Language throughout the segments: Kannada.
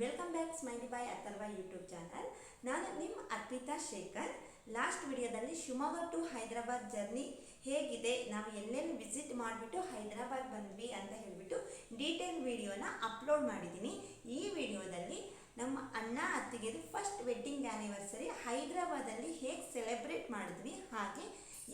Welcome back smiley boy Atharva YouTube channel ನಾನು ನಿಮ್ಮ ಅರ್ಪಿತಾ ಶೇಖರ್. ಲಾಸ್ಟ್ ವಿಡಿಯೋದಲ್ಲಿ ಶಿವಮೊಗ್ಗ ಟು ಹೈದರಾಬಾದ್ ಜರ್ನಿ ಹೇಗಿದೆ? ನಾವು ಎಲ್ಲೆಲ್ಲಿ ವಿಸಿಟ್ ಮಾಡಿಬಿಟ್ಟು ಹೈದರಾಬಾದ್ ಬಂದ್ವಿ ಅಂತ ಹೇಳಿಬಿಟ್ಟು ಡೀಟೇಲ್ ವಿಡಿಯೋನ ಅಪ್ಲೋಡ್ ಮಾಡಿದ್ದೀನಿ. ಈ ವಿಡಿಯೋದಲ್ಲಿ ನಮ್ಮ ಅಣ್ಣ ಅತ್ತಿಗೆದು ಫಸ್ಟ್ ವೆಡ್ಡಿಂಗ್ ಆ್ಯನಿವರ್ಸರಿ ಹೈದರಾಬಾದಲ್ಲಿ ಹೇಗೆ ಸೆಲೆಬ್ರೇಟ್ ಮಾಡಿದ್ವಿ, ಹಾಗೆ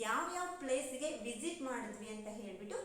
ಯಾವ್ಯಾವ ಪ್ಲೇಸಿಗೆ ವಿಸಿಟ್ ಮಾಡಿದ್ವಿ ಅಂತ ಹೇಳಿಬಿಟ್ಟು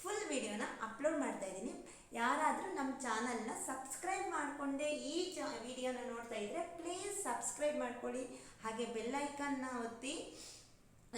ಫುಲ್ ವಿಡಿಯೋನ ಅಪ್ಲೋಡ್ ಮಾಡ್ತಾ ಇದ್ದೀನಿ. ಯಾರಾದರೂ ನಮ್ಮ ಚಾನಲ್ನ ಸಬ್ಸ್ಕ್ರೈಬ್ ಮಾಡಿಕೊಂಡೆ ಈ ಚ ವಿಡಿಯೋನ ನೋಡ್ತಾ ಇದ್ದರೆ ಪ್ಲೀಸ್ ಸಬ್ಸ್ಕ್ರೈಬ್ ಮಾಡ್ಕೊಳ್ಳಿ. ಹಾಗೆ ಬೆಲ್ಲೈಕನ್ನ ಒತ್ತಿ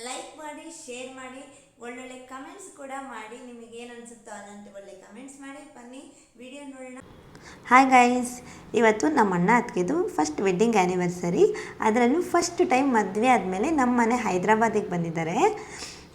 ಲೈಕ್ ಮಾಡಿ ಶೇರ್ ಮಾಡಿ, ಒಳ್ಳೊಳ್ಳೆ ಕಮೆಂಟ್ಸ್ ಕೂಡ ಮಾಡಿ. ನಿಮಗೆ ಏನು ಅನಿಸುತ್ತೋ ಅದಂತ ಒಳ್ಳೆ ಕಮೆಂಟ್ಸ್ ಮಾಡಿ. ಬನ್ನಿ ವಿಡಿಯೋ ನೋಡೋಣ. ಹಾಯ್ ಗೈಸ್ ಇವತ್ತು ನಮ್ಮ ಅಣ್ಣ ಅತ್ತಿಗೆದು ಫಸ್ಟ್ ವೆಡ್ಡಿಂಗ್ ಆ್ಯನಿವರ್ಸರಿ ಅದರಲ್ಲೂ ಫಸ್ಟ್ ಟೈಮ್ ಮದುವೆ ಆದಮೇಲೆ ನಮ್ಮ ಮನೆ ಹೈದ್ರಾಬಾದಿಗೆ ಬಂದಿದ್ದಾರೆ.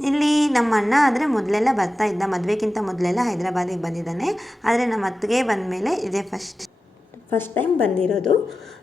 ಇಲ್ಲಿ ನಮ್ಮ ಅಣ್ಣ ಆದರೆ ಮೊದಲೆಲ್ಲ ಬರ್ತಾ ಇದ್ದ, ಮದುವೆಗಿಂತ ಮೊದಲೆಲ್ಲ ಹೈದರಾಬಾದಿಗೆ ಬಂದಿದ್ದಾನೆ. ಆದರೆ ನಮ್ಮ ಅತ್ತಿಗೆ ಬಂದಮೇಲೆ ಇದೇ ಫಸ್ಟ್ ಫಸ್ಟ್ ಟೈಮ್ ಬಂದಿರೋದು.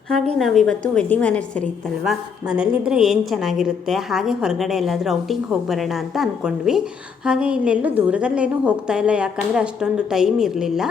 ಹಾಗೆ ನಾವಿವತ್ತು ವೆಡ್ಡಿಂಗ್ ಆ್ಯನಿವರ್ಸರಿ ಇತ್ತಲ್ವ? ಮನೇಲಿದ್ದರೆ ಏನು ಚೆನ್ನಾಗಿರುತ್ತೆ? ಹಾಗೆ ಹೊರಗಡೆ ಎಲ್ಲಾದರೂ ಔಟಿಂಗ್ ಹೋಗಿ ಬರೋಣ ಅಂತ ಅಂದ್ಕೊಂಡ್ವಿ ಹಾಗೆ ಇಲ್ಲೆಲ್ಲೂ ದೂರದಲ್ಲೇನೂ ಹೋಗ್ತಾ ಇಲ್ಲ. ಯಾಕಂದರೆ ಅಷ್ಟೊಂದು ಟೈಮ್ ಇರಲಿಲ್ಲ.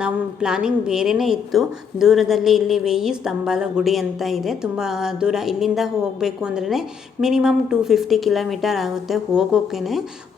ನಾವು ಪ್ಲಾನಿಂಗ್ ಬೇರೆಯೇ ಇತ್ತು. ದೂರದಲ್ಲಿ ಇಲ್ಲಿ ವೆಯ್ಯಿ ಸ್ತಂಭಾಲ ಗುಡಿ ಅಂತ ಇದೆ. ತುಂಬ ದೂರ ಇಲ್ಲಿಂದ ಹೋಗಬೇಕು ಅಂದ್ರೆ ಮಿನಿಮಮ್ ಟೂ ಫಿಫ್ಟಿ ಕಿಲೋಮೀಟರ್ ಆಗುತ್ತೆ ಹೋಗೋಕೆ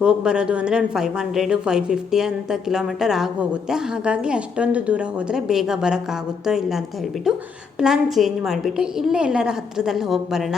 ಹೋಗಿ ಬರೋದು ಅಂದರೆ ಒಂದು ಫೈವ್ ಹಂಡ್ರೆಡು ಫೈವ್ ಫಿಫ್ಟಿ ಅಂತ ಕಿಲೋಮೀಟರ್ ಆಗಿ ಹೋಗುತ್ತೆ. ಹಾಗಾಗಿ ಅಷ್ಟೊಂದು ದೂರ ಹೋದರೆ ಬೇಗ ಬರೋಕ್ಕಾಗುತ್ತೋ ಇಲ್ಲ ಅಂತ ಹೇಳಿಬಿಟ್ಟು ಪ್ಲ್ಯಾನ್ ಚೇಂಜ್ ಮಾಡಿಬಿಟ್ಟು ಇಲ್ಲೇ ಎಲ್ಲರ ಹತ್ರದಲ್ಲಿ ಹೋಗಿ ಬರೋಣ.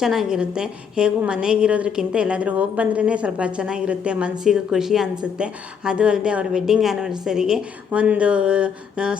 ಚೆನ್ನಾಗಿರುತ್ತೆ. ಹೇಗೂ ಮನೆಗಿರೋದಕ್ಕಿಂತ ಎಲ್ಲಾದರೂ ಹೋಗಿ ಬಂದ್ರೇ ಸ್ವಲ್ಪ ಚೆನ್ನಾಗಿರುತ್ತೆ ಮನಸ್ಸಿಗೂ ಖುಷಿ ಅನಿಸುತ್ತೆ. ಅದು ಅಲ್ಲದೆ ಅವ್ರ ವೆಡ್ಡಿಂಗ್ ಆ್ಯನಿವರ್ಸರಿಗೆ ಒಂದು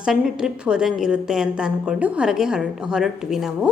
ಸಣ್ಣ ಟ್ರಿಪ್ ಹೋದಂಗೆ ಇರುತ್ತೆ ಅಂತ ಅಂದ್ಕೊಂಡು ಹೊರಗೆ ಹೊರಟು, ಹೊರಟ್ವಿ ನಾವು.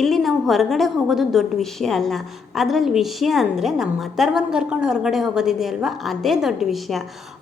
ಇಲ್ಲಿ ನಾವು ಹೊರಗಡೆ ಹೋಗೋದು ದೊಡ್ಡ ವಿಷಯ ಅಲ್ಲ. ಅದರಲ್ಲಿ ವಿಷಯ ಅಂದರೆ ನಮ್ಮ ಅಥರ್ವನ್ ಕರ್ಕೊಂಡು ಹೊರಗಡೆ ಹೋಗೋದಿದೆ ಅಲ್ವಾ? ಅದೇ ದೊಡ್ಡ ವಿಷಯ.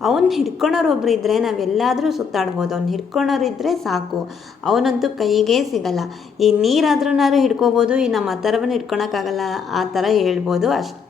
ಅವನ್ನ ಹಿಡ್ಕೊಳೋರು ಒಬ್ರು ಇದ್ದರೆ ನಾವೆಲ್ಲಾದರೂ ಸುತ್ತಾಡ್ಬೋದು. ಅವ್ನು ಹಿಡ್ಕೊಳೋರು ಇದ್ದರೆ ಸಾಕು. ಅವನಂತೂ ಕೈಗೆ ಸಿಗಲ್ಲ. ಈ ನೀರಾದ್ರೂ ಹಿಡ್ಕೋಬೋದು, ಈ ನಮ್ಮ ಅಥರ್ವನ ಹಿಡ್ಕೊಳಕ್ಕಾಗಲ್ಲ, ಆ ಥರ ಹೇಳ್ಬೋದು. ಅಷ್ಟು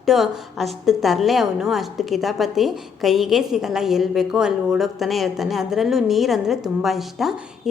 ಅಷ್ಟು ತರಲೆ ಅವನು, ಅಷ್ಟು ಕಿತಾಪತಿ ಕೈಗೆ ಸಿಗಲ್ಲ. ಎಲ್ಲಿ ಬೇಕೋ ಅಲ್ಲಿ ಓಡೋಗ್ತಾನೆ ಇರ್ತಾನೆ. ಅದರಲ್ಲೂ ನೀರಂದರೆ ತುಂಬ ಇಷ್ಟ.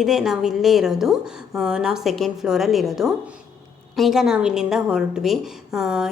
ಇದೆ, ನಾವು ಇಲ್ಲೇ ಇರೋದು. ನಾವು ಸೆಕೆಂಡ್ ಫ್ಲೋರಲ್ಲಿ ಇರೋದು. ಈಗ ನಾವು ಇಲ್ಲಿಂದ ಹೊರಟ್ವಿ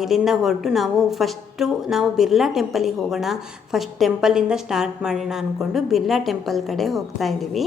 ಇಲ್ಲಿಂದ ಹೊರಟು ನಾವು ಫಸ್ಟು ನಾವು ಬಿರ್ಲಾ ಟೆಂಪಲಿಗೆ ಹೋಗೋಣ. ಫಸ್ಟ್ ಟೆಂಪಲಿಂದ ಸ್ಟಾರ್ಟ್ ಮಾಡೋಣ ಅಂದ್ಕೊಂಡು ಬಿರ್ಲಾ ಟೆಂಪಲ್ ಕಡೆ ಹೋಗ್ತಾ ಇದ್ದೀವಿ.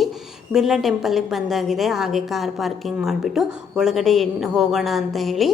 ಬಿರ್ಲಾ ಟೆಂಪಲಿಗೆ ಬಂದಾಗಿದೆ. ಹಾಗೆ ಕಾರ್ ಪಾರ್ಕಿಂಗ್ ಮಾಡಿಬಿಟ್ಟು ಒಳಗಡೆ ಎಣ್ಣೆ ಹೋಗೋಣ ಅಂತ ಹೇಳಿ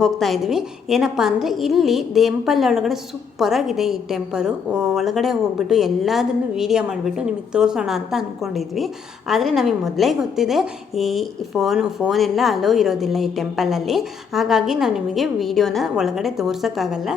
ಹೋಗ್ತಾ ಇದ್ದೀವಿ. ಏನಪ್ಪ ಅಂದರೆ ಇಲ್ಲಿ ಟೆಂಪಲ್ ಒಳಗಡೆ ಸೂಪರಾಗಿದೆ ಈ ಟೆಂಪಲು. ಒಳಗಡೆ ಹೋಗ್ಬಿಟ್ಟು ಎಲ್ಲದನ್ನು ವೀಡಿಯೋ ಮಾಡಿಬಿಟ್ಟು ನಿಮಗೆ ತೋರಿಸೋಣ ಅಂತ ಅಂದ್ಕೊಂಡಿದ್ವಿ ಆದರೆ ನಮಗೆ ಮೊದಲೇ ಗೊತ್ತಿದೆ, ಈ ಫೋನ್, ಫೋನೆಲ್ಲ ಅಲೋ ಇರೋದಿಲ್ಲ ಈ ಟೆಂಪಲಲ್ಲಿ. ಹಾಗಾಗಿ ನಾವು ನಿಮಗೆ ವೀಡಿಯೋನ ಒಳಗಡೆ ತೋರ್ಸೋಕ್ಕಾಗಲ್ಲ.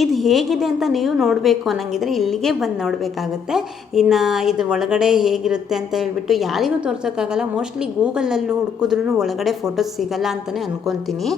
ಇದು ಹೇಗಿದೆ ಅಂತ ನೀವು ನೋಡಬೇಕು ಅನ್ನಂಗಿದ್ರೆ ಇಲ್ಲಿಗೆ ಬಂದು ನೋಡಬೇಕಾಗುತ್ತೆ. ಇನ್ನು ಇದು ಒಳಗಡೆ ಹೇಗಿರುತ್ತೆ ಅಂತ ಹೇಳಿಬಿಟ್ಟು ಯಾರಿಗೂ ತೋರ್ಸೋಕ್ಕಾಗಲ್ಲ. ಮೋಸ್ಟ್ಲಿ ಗೂಗಲಲ್ಲೂ ಹುಡುಕಿದ್ರೂ ಒಳಗಡೆ ಫೋಟೋಸ್ ಸಿಗಲ್ಲ ಅಂತಲೇ ಅಂದ್ಕೊತೀನಿ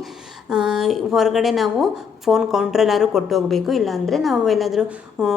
ಹೊರಗಡೆ ನಾವು ಫೋನ್ ಕೌಂಟ್ರಲ್ಲಾದ್ರು ಕೊಟ್ಟು ಹೋಗಬೇಕು ಇಲ್ಲಾಂದರೆ ನಾವು ಎಲ್ಲಾದರೂ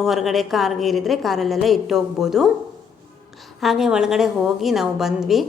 ಹೊರಗಡೆ ಕಾರ್ಗೆ ಇರಿದ್ರೆ ಕಾರಲ್ಲೆಲ್ಲ ಇಟ್ಟು ಹೋಗ್ಬೋದು ಹಾಗೆ ಒಳಗಡೆ ಹೋಗಿ ನಾವು ಬಂದ್ವಿ.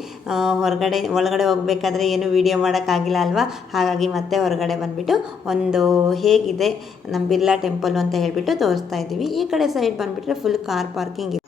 ಹೊರಗಡೆ, ಒಳಗಡೆ ಹೋಗಬೇಕಾದ್ರೆ ಏನು ವೀಡಿಯೋ ಮಾಡೋಕ್ಕಾಗಿಲ್ಲ ಅಲ್ವಾ? ಹಾಗಾಗಿ ಮತ್ತೆ ಹೊರಗಡೆ ಬಂದುಬಿಟ್ಟು ಒಂದು ಹೇಗಿದೆ ನಮ್ಮ ಬಿರ್ಲಾ ಟೆಂಪಲ್ ಅಂತ ಹೇಳಿಬಿಟ್ಟು ತೋರಿಸ್ತಾ ಇದ್ದೀವಿ. ಈ ಕಡೆ ಸೈಡ್ ಬಂದುಬಿಟ್ರೆ ಫುಲ್ ಕಾರ್ ಪಾರ್ಕಿಂಗ್ ಇದೆ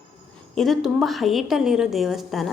ಇದು ತುಂಬ ಹೈಟಲ್ಲಿರೋ ದೇವಸ್ಥಾನ.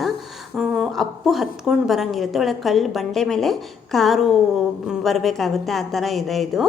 ಅಪ್ಪು ಹತ್ಕೊಂಡು ಬರೋಂಗಿರುತ್ತೆ. ಒಳಗೆ ಕಲ್ಲು ಬಂಡೆ ಮೇಲೆ ಕಾರು ಬರಬೇಕಾಗುತ್ತೆ. ಆ ಥರ ಇದೆ ಇದು.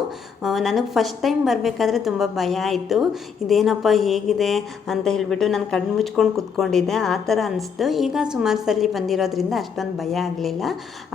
ನನಗೆ ಫಸ್ಟ್ ಟೈಮ್ ಬರಬೇಕಾದ್ರೆ ತುಂಬ ಭಯ ಆಯಿತು. ಇದೇನಪ್ಪ ಹೇಗಿದೆ ಅಂತ ಹೇಳಿಬಿಟ್ಟು ನಾನು ಕಣ್ಣು ಮುಚ್ಕೊಂಡು ಕುತ್ಕೊಂಡಿದ್ದೆ. ಆ ಥರ ಅನಿಸ್ತು. ಈಗ ಸುಮಾರು ಸಲ ಬಂದಿರೋದ್ರಿಂದ ಅಷ್ಟೊಂದು ಭಯ ಆಗಲಿಲ್ಲ.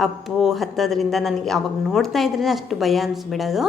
ಅಪ್ಪು ಹತ್ತೋದ್ರಿಂದ ನನಗೆ ಅವಾಗ ನೋಡ್ತಾ ಇದ್ರೇ ಅಷ್ಟು ಭಯ ಅನಿಸ್ಬಿಡೋದು.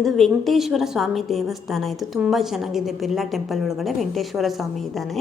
ಇದು ವೆಂಕಟೇಶ್ವರ ಸ್ವಾಮಿ ದೇವಸ್ಥಾನ. ಇದು ತುಂಬ ಚೆನ್ನಾಗಿದೆ. ಬಿರ್ಲಾ ಟೆಂಪಲ್ ಒಳಗಡೆ ವೆಂಕಟೇಶ್ವರ ಸ್ವಾಮಿ ಇದ್ದಾನೆ.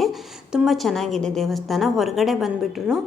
ತುಂಬ ಚೆನ್ನಾಗಿದೆ ದೇವಸ್ಥಾನ. ಹೊರಗಡೆ ಬಂದುಬಿಟ್ರು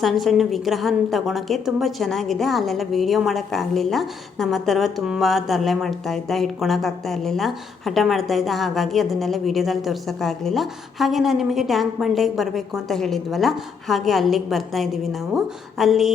ಸಣ್ಣ ಸಣ್ಣ ವಿಗ್ರಹನ ತಗೊಳಕ್ಕೆ ತುಂಬ ಚೆನ್ನಾಗಿದೆ. ಅಲ್ಲೆಲ್ಲ ವೀಡಿಯೋ ಮಾಡೋಕ್ಕಾಗಲಿಲ್ಲ ನಮ್ಮ ಹತ್ರ ತುಂಬ ತರಲೆ ಮಾಡ್ತಾ ಇದ್ದ ಹಿಡ್ಕೊಳಕ್ಕಾಗ್ತಾ ಇರಲಿಲ್ಲ, ಹಠ ಮಾಡ್ತಾ ಇದ್ದ. ಹಾಗಾಗಿ ಅದನ್ನೆಲ್ಲ ವೀಡಿಯೋದಲ್ಲಿ ತೋರ್ಸೋಕ್ಕಾಗಲಿಲ್ಲ ಹಾಗೆ ನಾನು ನಿಮಗೆ ಟ್ಯಾಂಕ್ ಮಂಡೆಗೆ ಬರಬೇಕು ಅಂತ ಹೇಳಿದ್ವಲ್ಲ, ಹಾಗೆ ಅಲ್ಲಿಗೆ ಬರ್ತಾ ಇದ್ದೀವಿ ನಾವು. ಅಲ್ಲಿ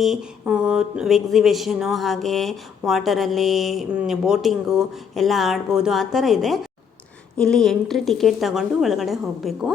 ಎಕ್ಸಿಬಿಷನು ಹಾಗೆ ವಾಟರಲ್ಲಿ ಬೋಟಿಂಗು ಎಲ್ಲ ಆಡ್ಬೋದು ಆ ಥರ ಇದೆ. ಇಲ್ಲಿ ಎಂಟ್ರಿ ಟಿಕೆಟ್ ತಗೊಂಡು ಒಳಗಡೆ ಹೋಗಬೇಕು.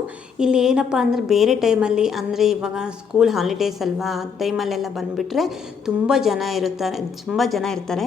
ಇಲ್ಲಿ ಏನಪ್ಪ ಅಂದರೆ ಬೇರೆ ಟೈಮಲ್ಲಿ ಅಂದರೆ ಇವಾಗ ಸ್ಕೂಲ್ ಹಾಲಿಡೇಸ್ ಅಲ್ವಾ, ಆ ಟೈಮಲ್ಲೆಲ್ಲ ಬಂದುಬಿಟ್ರೆ ತುಂಬ ಜನ ಇರುತ್ತಾರೆ, ತುಂಬ ಜನ ಇರ್ತಾರೆ.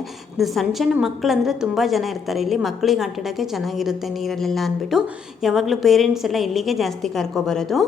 ಸಣ್ಣ ಸಣ್ಣ ಮಕ್ಕಳಂದರೆ ತುಂಬ ಜನ ಇರ್ತಾರೆ. ಇಲ್ಲಿ ಮಕ್ಕಳಿಗೆ ಆಟಾಡೋಕ್ಕೆ ಚೆನ್ನಾಗಿರುತ್ತೆ ನೀರಲ್ಲೆಲ್ಲ ಅಂದ್ಬಿಟ್ಟು. ಯಾವಾಗಲೂ ಪೇರೆಂಟ್ಸ್ ಎಲ್ಲ ಇಲ್ಲಿಗೆ ಜಾಸ್ತಿ ಕರ್ಕೊಬರೋದು.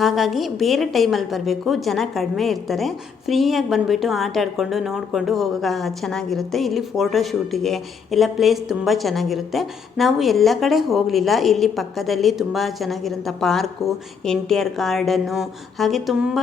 ಹಾಗಾಗಿ ಬೇರೆ ಟೈಮಲ್ಲಿ ಬರಬೇಕು, ಜನ ಕಡಿಮೆ ಇರ್ತಾರೆ. ಫ್ರೀಯಾಗಿ ಬಂದುಬಿಟ್ಟು ಆಟ ಆಡಿಕೊಂಡು, ನೋಡಿಕೊಂಡು ಹೋಗೋ ಚೆನ್ನಾಗಿರುತ್ತೆ. ಇಲ್ಲಿ ಫೋಟೋ ಶೂಟಿಗೆ ಎಲ್ಲ ಪ್ಲೇಸ್ ತುಂಬ ಚೆನ್ನಾಗಿರುತ್ತೆ. ನಾವು ಎಲ್ಲ ಕಡೆ ಹೋಗಲಿಲ್ಲ. ಇಲ್ಲಿ ಪಕ್ಕದಲ್ಲಿ ತುಂಬ ಚೆನ್ನಾಗಿರೋಂಥ park, N T R garden, ಹಾಗೆ ತುಂಬ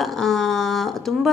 ತುಂಬ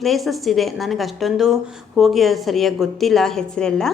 ಪ್ಲೇಸಸ್ ಇದೆ. ನನಗೆ ಅಷ್ಟೊಂದು ಹೋಗಿ ಸರಿಯಾಗಿ ಗೊತ್ತಿಲ್ಲ ಹೆಸರೆಲ್ಲ.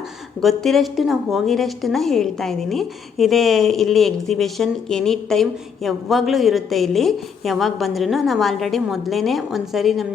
ಗೊತ್ತಿರೋಷ್ಟು ನಾವು ಹೋಗಿರೋಷ್ಟನ್ನ ಹೇಳ್ತಾ ಇದ್ದೀನಿ. ಇದೇ ಇಲ್ಲಿ ಎಕ್ಸಿಬಿಷನ್ ಎನಿ ಟೈಮ್ ಯಾವಾಗಲೂ ಇರುತ್ತೆ ಇಲ್ಲಿ. ಯಾವಾಗ ಬಂದ್ರೂ ನಾವು ಆಲ್ರೆಡಿ ಮೊದಲೇ ಒಂದು ಸರಿ ನಮ್ಮ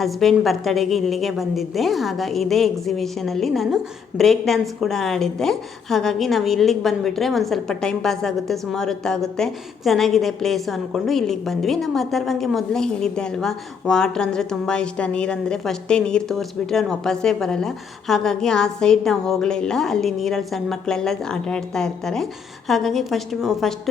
ಹಸ್ಬೆಂಡ್ ಬರ್ತಡೇಗೆ ಇಲ್ಲಿಗೆ ಬಂದಿದ್ದೆ. ಆಗ ಇದೇ ಎಕ್ಸಿಬಿಷನಲ್ಲಿ ನಾನು ಬ್ರೇಕ್ ಡ್ಯಾನ್ಸ್ ಕೂಡ ಆಡಿದ್ದೆ. ಹಾಗಾಗಿ ನಾವು ಇಲ್ಲಿಗೆ ಬಂದುಬಿಟ್ರೆ ಒಂದು ಸ್ವಲ್ಪ ಟೈಮ್ ಪಾಸ್ ಆಗುತ್ತೆ, ಸುಮಾರು ಹೊತ್ತಾಗುತ್ತೆ ಚೆನ್ನಾಗಿದೆ ಪ್ಲೇಸು ಅಂದ್ಕೊಂಡು ಇಲ್ಲಿಗೆ ಬಂದ್ವಿ. ನಮ್ಮ ಅಥರ್ವಂಗೆ ಮೊದಲೇ ಹೇಳಿದ್ದೆ ಅಲ್ವಾ ವಾಟ್ರ್ ಅಂದರೆ ತುಂಬ ಇಷ್ಟ ನೀರಂದರೆ ಫಸ್ಟೇ ನೀರು ತೋರಿಸ್ಬಿಟ್ರೆ ಅವ್ನು ವಾಪಸ್ಸೇ ಬರಲ್ಲ. ಹಾಗಾಗಿ ಆ ಸೈಡ್ ನಾವು ಹೋಗಲೇ ಇಲ್ಲ. ಅಲ್ಲಿ ನೀರಲ್ಲಿ ಸಣ್ಣ ಮಕ್ಕಳೆಲ್ಲ ಆಟ ಆಡ್ತಾ ಇರ್ತಾರೆ. ಹಾಗಾಗಿ ಫಸ್ಟ್ ಫಸ್ಟು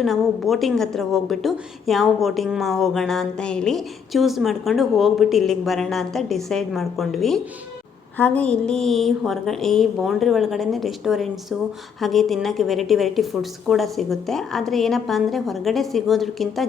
ನಾವು ಬೋಟಿಂಗ್ ಹತ್ರ ಹೋಗ್ಬಿಟ್ಟು, ಯಾವ ಬೋಟಿಂಗ್ ಹೋಗೋಣ? ಅಂತ ಹೇಳಿ ಚೂಸ್ ಮಾಡಿಕೊಂಡು ಹೋಗ್ಬಿಟ್ಟು ಇಲ್ಲಿಗೆ ಬರೋಣ ಅಂತ ಡಿಸೈಡ್ ಮಾಡ್ಕೊಂಡ್ವಿ. ಹಾಗೆ ಇಲ್ಲಿ ಹೊರಗಡೆ ಈ ಬೌಂಡ್ರಿ ಒಳಗಡೆ ರೆಸ್ಟೋರೆಂಟ್ಸು, ಹಾಗೆ ತಿನ್ನೋಕ್ಕೆ ವೆರೈಟಿ ವೆರೈಟಿ ಫುಡ್ಸ್ ಕೂಡ ಸಿಗುತ್ತೆ. ಆದರೆ ಏನಪ್ಪ ಅಂದರೆ ಹೊರಗಡೆ ಸಿಗೋದಕ್ಕಿಂತ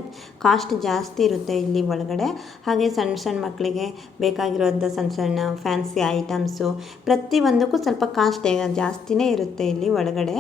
ಕಾಸ್ಟ್ ಜಾಸ್ತಿ ಇರುತ್ತೆ ಇಲ್ಲಿ ಒಳಗಡೆ. ಹಾಗೆ ಸಣ್ಣ ಸಣ್ಣ ಮಕ್ಕಳಿಗೆ ಬೇಕಾಗಿರೋಂಥ ಸಣ್ಣ ಸಣ್ಣ ಫ್ಯಾನ್ಸಿ ಐಟಮ್ಸು ಪ್ರತಿಯೊಂದಕ್ಕೂ ಸ್ವಲ್ಪ ಕಾಸ್ಟ್ ಜಾಸ್ತಿನೇ ಇರುತ್ತೆ ಇಲ್ಲಿ ಒಳಗಡೆ.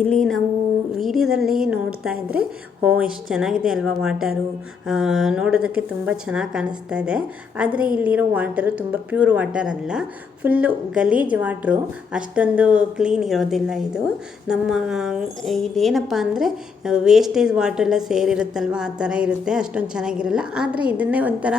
ಇಲ್ಲಿ ನಾವು ವಿಡಿಯೋದಲ್ಲಿ ನೋಡ್ತಾ ಇದ್ದರೆ ಓ, ಎಷ್ಟು ಚೆನ್ನಾಗಿದೆ ಅಲ್ವಾ ವಾಟರು. ನೋಡೋದಕ್ಕೆ ತುಂಬ ಚೆನ್ನಾಗಿ ಕಾಣಿಸ್ತಾ ಇದೆ. ಆದರೆ ಇಲ್ಲಿರೋ ವಾಟರು ತುಂಬ ಪ್ಯೂರ್ ವಾಟರ್ ಅಲ್ಲ. ಫುಲ್ಲು ಗಲೀಜ್ ವಾಟ್ರು. ಅಷ್ಟೊಂದು ಕ್ಲೀನ್ ಇರೋದಿಲ್ಲ ಇದು. ನಮ್ಮ, ಇದೇನಪ್ಪ ಅಂದರೆ ವೇಸ್ಟೇಜ್ ವಾಟ್ರೆಲ್ಲ ಸೇರಿರುತ್ತಲ್ವ? ಆ ಥರ ಇರುತ್ತೆ. ಅಷ್ಟೊಂದು ಚೆನ್ನಾಗಿರಲ್ಲ. ಆದರೆ ಇದನ್ನೇ ಒಂಥರ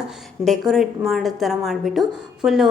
ಡೆಕೋರೇಟ್ ಮಾಡೋ ಥರ ಮಾಡಿಬಿಟ್ಟು ಫುಲ್ಲು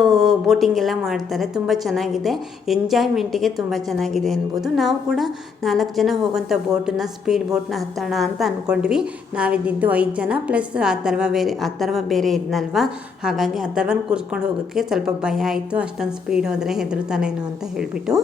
ಬೋಟಿಂಗ್ ಎಲ್ಲ ಮಾಡ್ತಾರೆ. ತುಂಬ ಚೆನ್ನಾಗಿದೆ. ಎಂಜಾಯ್ಮೆಂಟಿಗೆ ತುಂಬ ಚೆನ್ನಾಗಿದೆ ಅನ್ಬೋದು. ನಾವು ಕೂಡ ನಾಲ್ಕು ಜನ ಹೋಗೋಂಥ ಬೋಟನ್ನ ಸ್ಪೀಡ್ ಬೋಟ್ನ ಹತ್ತೋಣ ಅಂತ ಅಂದ್ಕೊಂಡ್ವಿ ನಾವಿದ್ದಿದ್ದು ಐದು ಜನ ಪ್ಲಸ್ ಆ ಅಥರ್ವ ಬೇರೆ ಅಥರ್ವ ಬೇರೆ ಇದ್ನಲ್ವ? ಹಾಗಾಗಿ ಆ ಥರವನ್ನ ಕೂರಿಸ್ಕೊಂಡು ಹೋಗೋಕ್ಕೆ ಸ್ವಲ್ಪ ಭಯ ಆಯಿತು. ಅಷ್ಟೊಂದು ಸ್ಪೀಡ್ ಹೋದರೆ ಹೆದರ್ತಾನೇನೋ ಅಂತ ಹೇಳಿಬಿಟ್ಟು.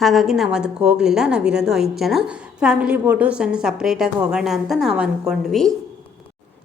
ಹಾಗಾಗಿ ನಾವು ಅದಕ್ಕೆ ಹೋಗಲಿಲ್ಲ. ನಾವಿರೋದು ಐದು ಜನ. ಫ್ಯಾಮಿಲಿ ಬೋಟು ಸಣ್ಣ ಸಪ್ರೇಟಾಗಿ ಹೋಗೋಣ ಅಂತ ನಾವು ಅಂದ್ಕೊಂಡ್ವಿ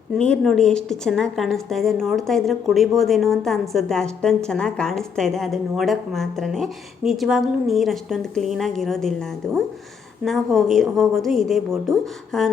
ನೀರು ನೋಡಿ ಎಷ್ಟು ಚೆನ್ನಾಗಿ ಕಾಣಿಸ್ತಾ ಇದೆ. ನೋಡ್ತಾ ಇದ್ರೆ ಕುಡಿಬೋದೇನೋ ಅಂತ ಅನಿಸುತ್ತೆ. ಅಷ್ಟೊಂದು ಚೆನ್ನಾಗಿ ಕಾಣಿಸ್ತಾ ಇದೆ. ಅದು ನೋಡೋಕ್ಕೆ ಮಾತ್ರನೇ. ನಿಜವಾಗ್ಲೂ ನೀರು ಅಷ್ಟೊಂದು ಕ್ಲೀನಾಗಿರೋದಿಲ್ಲ ಅದು. ನಾವು ಹೋಗಿ, ಹೋಗೋದು ಇದೇ ಬೋಟು.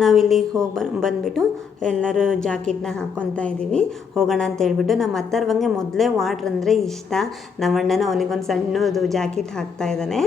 ನಾವು ಇಲ್ಲಿಗೆ ಹೋಗಿ ಬಂದು ಬಂದುಬಿಟ್ಟು ಎಲ್ಲರೂ ಜಾಕೆಟ್ನ ಹಾಕ್ಕೊತಾ ಇದ್ದೀವಿ ಹೋಗೋಣ ಅಂತ ಹೇಳ್ಬಿಟ್ಟು ನಮ್ಮ ಅತ್ತರ್ವಂಗೆ ಮೊದಲೇ ವಾಟ್ರ್ ಅಂದರೆ ಇಷ್ಟ. ನಮ್ಮ ಅಣ್ಣನ ಅವನಿಗೊಂದು ಸಣ್ಣದು ಜಾಕೆಟ್ ಹಾಕ್ತಾ ಇದ್ದಾನೆ.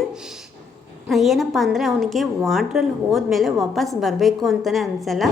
ಏನಪ್ಪ ಅಂದರೆ ಅವನಿಗೆ ವಾಟ್ರಲ್ಲಿ ಹೋದ್ಮೇಲೆ ವಾಪಸ್ ಬರಬೇಕು ಅಂತಲೇ ಅನಿಸಲ್ಲ.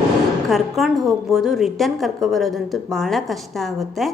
ಕರ್ಕೊಂಡು ಹೋಗ್ಬೋದು ರಿಟರ್ನ್ ಕರ್ಕೊಬರೋದಂತೂ ಭಾಳ ಕಷ್ಟ ಆಗುತ್ತೆ.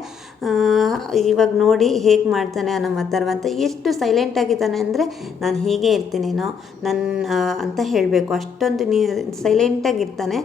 ಇವಾಗ ನೋಡಿ ಹೇಗೆ ಮಾಡ್ತಾನೆ ನಮ್ಮ ಅಂತ. ಎಷ್ಟು ಸೈಲೆಂಟಾಗಿದ್ದಾನೆ ಅಂದರೆ, ನಾನು ಹೀಗೆ ಇರ್ತೀನೇನೋ ನನ್ನ ಅಂತ ಹೇಳಬೇಕು. ಅಷ್ಟೊಂದು ನೀ ಸೈಲೆಂಟಾಗಿರ್ತಾನೆ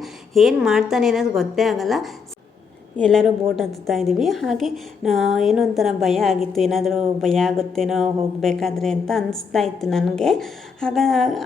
ಏನು ಮಾಡ್ತಾನೆ ಅನ್ನೋದು ಗೊತ್ತೇ ಆಗಲ್ಲ. ಎಲ್ಲರೂ ಬೋಟ್ ಹತ್ತುತ್ತಾ ಇದ್ದೀವಿ. ಹಾಗೆ ಏನೋ ಒಂಥರ ಭಯ ಆಗಿತ್ತು. ಏನಾದರೂ ಭಯ ಆಗುತ್ತೇನೋ ಹೋಗಬೇಕಾದ್ರೆ ಅಂತ ಅನಿಸ್ತಾ ಇತ್ತು ನನಗೆ. ಆಗ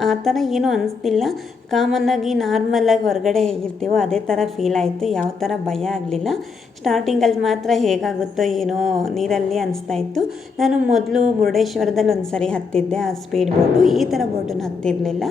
ಆ ಥರ ಏನೂ ಅನಿಸ್ತಿಲ್ಲ. ಕಾಮನ್ನಾಗಿ ನಾರ್ಮಲಾಗಿ ಹೊರಗಡೆ ಹೇಗಿರ್ತೀವೋ ಅದೇ ಥರ ಫೀಲ್ ಆಯಿತು. ಯಾವ ಥರ ಭಯ ಆಗಲಿಲ್ಲ. ಸ್ಟಾರ್ಟಿಂಗಲ್ಲಿ ಮಾತ್ರ ಹೇಗಾಗುತ್ತೋ ಏನೋ ನೀರಲ್ಲಿ ಅನಿಸ್ತಾ ಇತ್ತು. ನಾನು ಮೊದಲು ಮುರುಡೇಶ್ವರದಲ್ಲಿ ಒಂದು ಸರಿ ಹತ್ತಿದ್ದೆ, ಆ ಸ್ಪೀಡ್ ಬೋಟು ಈ ಥರ ಬೋಟನ್ನು ಹತ್ತಿರಲಿಲ್ಲ.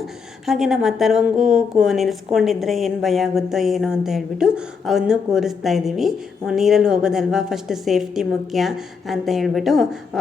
ಹಾಗೆ ನಮ್ಮ ಅಥರ್ವಂಗೂ ಕೂ ನಿಲ್ಲಿಸ್ಕೊಂಡಿದ್ರೆ ಏನು ಭಯ ಆಗುತ್ತೋ ಏನೋ ಅಂತ ಹೇಳ್ಬಿಟ್ಟು ಅವನ್ನೂ ಕೂರಿಸ್ತಾ ನೀರಲ್ಲಿ ಹೋಗೋದಲ್ವಾ? ಫಸ್ಟ್ ಸೇಫ್ಟಿ ಮುಖ್ಯ ಅಂತ ಹೇಳಿಬಿಟ್ಟು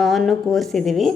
ಅವನು ಕೂರಿಸಿದ್ದೀವಿ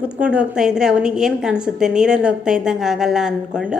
ಕುತ್ಕೊಂಡು ಹೋಗ್ತಾ ಇದ್ದರೆ ಅವನಿಗೆ ಏನು ಕಾಣಿಸುತ್ತೆ? ನೀರಲ್ಲಿ ಹೋಗ್ತಾ ಇದ್ದಂಗೆ ಆಗಲ್ಲ ಅಂದ್ಕೊಂಡು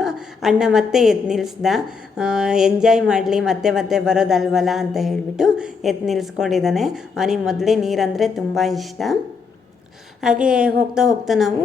ಅಣ್ಣ ಮತ್ತೆ ಎತ್ತು ನಿಲ್ಲಿಸ್ದ ಎಂಜಾಯ್ ಮಾಡಲಿ, ಮತ್ತೆ ಮತ್ತೆ ಬರೋದಲ್ವಲ್ಲ ಅಂತ ಹೇಳಿಬಿಟ್ಟು ಎತ್ತು ನಿಲ್ಲಿಸ್ಕೊಂಡಿದ್ದಾನೆ ಅವನಿಗೆ ಮೊದಲೇ ನೀರಂದರೆ ತುಂಬ ಇಷ್ಟ. ಹಾಗೆ ಹೋಗ್ತಾ ಹೋಗ್ತಾ ನಾವು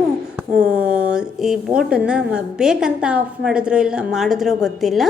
ಈ ಬೋಟನ್ನು ಬೇಕಂತ ಆಫ್ ಮಾಡಿದ್ರೋ ಇಲ್ಲ, ಮಾಡಿದ್ರೋ ಗೊತ್ತಿಲ್ಲ.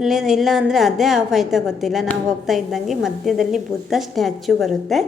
ಇಲ್ಲ ಇಲ್ಲ ಅಂದರೆ ಅದೇ ಆಫ್ ಆಯ್ತಾ ಗೊತ್ತಿಲ್ಲ. ನಾವು ಹೋಗ್ತಾ ಇದ್ದಂಗೆ ಮಧ್ಯದಲ್ಲಿ ಬುದ್ಧ ಸ್ಟ್ಯಾಚ್ಯೂ ಬರುತ್ತೆ.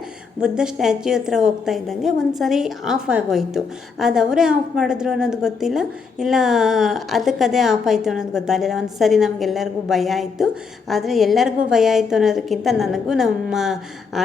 ಬುದ್ಧ ಸ್ಟ್ಯಾಚ್ಯೂ ಹತ್ರ ಹೋಗ್ತಾ ಇದ್ದಂಗೆ ಒಂದು ಸಾರಿ ಆಫ್ ಆಗೋಯ್ತು. ಅದು ಅವರೇ ಆಫ್ ಮಾಡಿದ್ರು ಅನ್ನೋದು ಗೊತ್ತಿಲ್ಲ. ಇಲ್ಲ ಅದಕ್ಕದೇ ಆಫ್ ಆಯಿತು ಅನ್ನೋದು ಗೊತ್ತಾಗಲಿಲ್ಲ. ಒಂದು ಸರಿ ನಮಗೆಲ್ಲರಿಗೂ ಭಯ ಆಯಿತು. ಆದರೆ ಎಲ್ಲರಿಗೂ ಭಯ ಆಯಿತು ಅನ್ನೋದಕ್ಕಿಂತ ನನಗೂ ನಮ್ಮ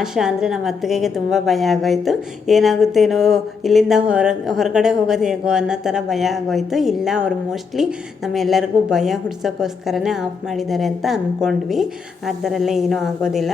ಆಶಾ ಅಂದರೆ ನಮ್ಮ ಅತ್ತಿಗೆಗೆ ತುಂಬ ಭಯ ಆಗೋಯ್ತು. ಏನಾಗುತ್ತೇನೋ ಇಲ್ಲಿಂದ ಹೊರ, ಹೊರಗಡೆ ಹೋಗೋದು ಹೇಗೋ ಅನ್ನೋ ಥರ ಭಯ ಆಗೋಯ್ತು. ಇಲ್ಲ, ಅವ್ರು ಮೋಸ್ಟ್ಲಿ ನಮ್ಮೆಲ್ಲರಿಗೂ ಭಯ ಹುಡ್ಸೋಕ್ಕೋಸ್ಕರನೇ ಆಫ್ ಮಾಡಿದ್ದಾರೆ ಅಂತ ಅಂದ್ಕೊಂಡ್ವಿ ಆ ಥರ ಎಲ್ಲ ಏನೂ ಆಗೋದಿಲ್ಲ.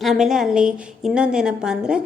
ಆಮೇಲೆ ಅಲ್ಲಿ ಇನ್ನೊಂದೇನಪ್ಪ ಅಂದರೆ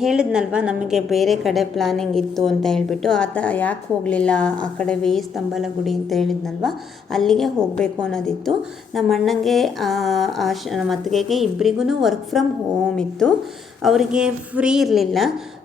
ಹೇಳಿದ್ನಲ್ವ ನಮಗೆ ಬೇರೆ ಕಡೆ ಪ್ಲಾನಿಂಗ್ ಇತ್ತು ಅಂತ ಹೇಳ್ಬಿಟ್ಟು ಆತ ಯಾಕೆ ಹೋಗಲಿಲ್ಲ ಆ ಕಡೆ ವೇ ಸ್ತಂಭಲ ಗುಡಿ ಅಂತ ಹೇಳಿದ್ನಲ್ವ, ಅಲ್ಲಿಗೆ ಹೋಗಬೇಕು ಅನ್ನೋದಿತ್ತು. ನಮ್ಮ ಅಣ್ಣಂಗೆ ನಮ್ಮ ಅತ್ತಿಗೆಗೆ ಇಬ್ಬರಿಗೂ ವರ್ಕ್ ಫ್ರಮ್ ಹೋಮ್ ಇತ್ತು. ಅವರಿಗೆ ಫ್ರೀ ಇರಲಿಲ್ಲ.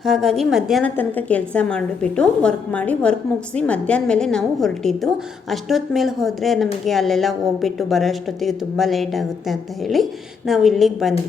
ಹಾಗಾಗಿ ಮಧ್ಯಾಹ್ನ ತನಕ ಕೆಲಸ ಮಾಡಿಬಿಟ್ಟು ವರ್ಕ್ ಮಾಡಿ ವರ್ಕ್ ಮುಗಿಸಿ ಮಧ್ಯಾಹ್ನ ಮೇಲೆ ನಾವು ಹೊರಟಿದ್ದು. ಅಷ್ಟೊತ್ತು ಮೇಲೆ ಹೋದರೆ ನಮಗೆ ಅಲ್ಲೆಲ್ಲ ಹೋಗ್ಬಿಟ್ಟು ಬರೋ ಅಷ್ಟೊತ್ತಿಗೆ ತುಂಬ ಲೇಟ್ ಆಗುತ್ತೆ ಅಂತ ಹೇಳಿ ನಾವು ಇಲ್ಲಿಗೆ ಬಂದ್ವಿ.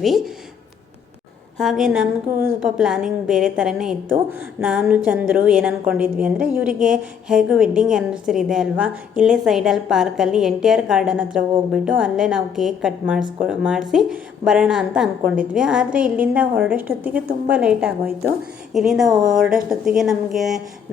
ಹಾಗೆ ನಮಗೂ ಸ್ವಲ್ಪ ಪ್ಲ್ಯಾನಿಂಗ್ ಬೇರೆ ಥರನೇ ಇತ್ತು. ನಾನು, ಚಂದ್ರು ಏನು ಅಂದ್ಕೊಂಡಿದ್ವಿ ಅಂದರೆ ಇವರಿಗೆ ಹೇಗೂ ವೆಡ್ಡಿಂಗ್ ಆ್ಯನಿವರ್ಸರಿ ಇದೆ ಅಲ್ವಾ? ಇಲ್ಲೇ ಸೈಡಲ್ಲಿ ಪಾರ್ಕಲ್ಲಿ ಎನ್ ಟಿ ಆರ್ ಗಾರ್ಡನ್ ಹತ್ರ ಹೋಗ್ಬಿಟ್ಟು ಅಲ್ಲೇ ನಾವು ಕೇಕ್ ಕಟ್ ಮಾಡಿಸ್ಕೊ, ಮಾಡಿಸಿ ಬರೋಣ ಅಂತ ಅಂದ್ಕೊಂಡಿದ್ವಿ ಆದರೆ ಇಲ್ಲಿಂದ ಹೊರಡೋಷ್ಟೊತ್ತಿಗೆ ತುಂಬ ಲೇಟ್ ಆಗೋಯಿತು. ಇಲ್ಲಿಂದ ಹೊರಡೋಷ್ಟೊತ್ತಿಗೆ ನಮಗೆ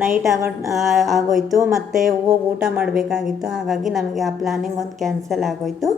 ನೈಟ್ ಆಗೋ ಆಗೋಯಿತು. ಮತ್ತು ಹೋಗಿ ಊಟ ಮಾಡಬೇಕಾಗಿತ್ತು. ಹಾಗಾಗಿ ನಮಗೆ ಆ ಪ್ಲ್ಯಾನಿಂಗ್ ಒಂದು ಕ್ಯಾನ್ಸಲ್ ಆಗೋಯಿತು.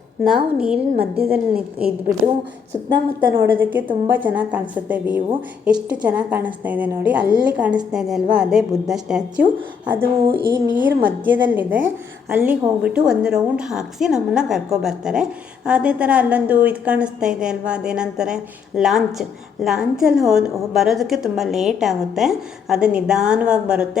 ನಾವು ನೀರಿನ ಮಧ್ಯದಲ್ಲಿ ಇದ್ಬಿಟ್ಟು ಸುತ್ತಮುತ್ತ ನೋಡೋದಕ್ಕೆ ತುಂಬ ಚೆನ್ನಾಗಿ ಕಾಣಿಸುತ್ತೆ ವ್ಯೂ ಎಷ್ಟು ಚೆನ್ನಾಗಿ ಕಾಣಿಸ್ತಾ ಇದೆ ನೋಡಿ. ಅಲ್ಲಿ ಕಾಣಿಸ್ತಾ ಇದೆ ಅಲ್ವಾ? ಅದೇ ಬುದ್ಧ ಸ್ಟ್ಯಾಚ್ಯು. ಅದು ಈ ನೀರು ಮಧ್ಯದಲ್ಲಿದೆ. ಅಲ್ಲಿಗೆ ಹೋಗ್ಬಿಟ್ಟು ಒಂದು ರೌಂಡ್ ಹಾಕಿಸಿ ನಮ್ಮನ್ನು ಕರ್ಕೊಬರ್ತಾರೆ ಅದೇ ಥರ ಅಲ್ಲೊಂದು ಇದು ಕಾಣಿಸ್ತಾ ಇದೆ ಅಲ್ವಾ? ಅದೇನಂತಾರೆ? ಲಾಂಚ್. ಲಾಂಚಲ್ಲಿ ಹೋದ್ ಬರೋದಕ್ಕೆ ತುಂಬ ಲೇಟ್ ಆಗುತ್ತೆ. ಅದು ನಿಧಾನವಾಗಿ ಬರುತ್ತೆ.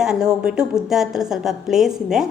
ಅಲ್ಲಿ ಹೋಗ್ಬಿಟ್ಟು ಬುದ್ಧ ಹತ್ರ ಸ್ವಲ್ಪ ಪ್ಲೇಸ್ ಇದೆ.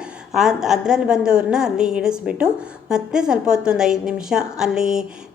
ಅದರಲ್ಲಿ ಬಂದವ್ರನ್ನ ಅಲ್ಲಿ ಇಳಿಸ್ಬಿಟ್ಟು ಮತ್ತೆ ಸ್ವಲ್ಪ ಹೊತ್ತು ಒಂದು ಐದು ನಿಮಿಷ ಅಲ್ಲಿ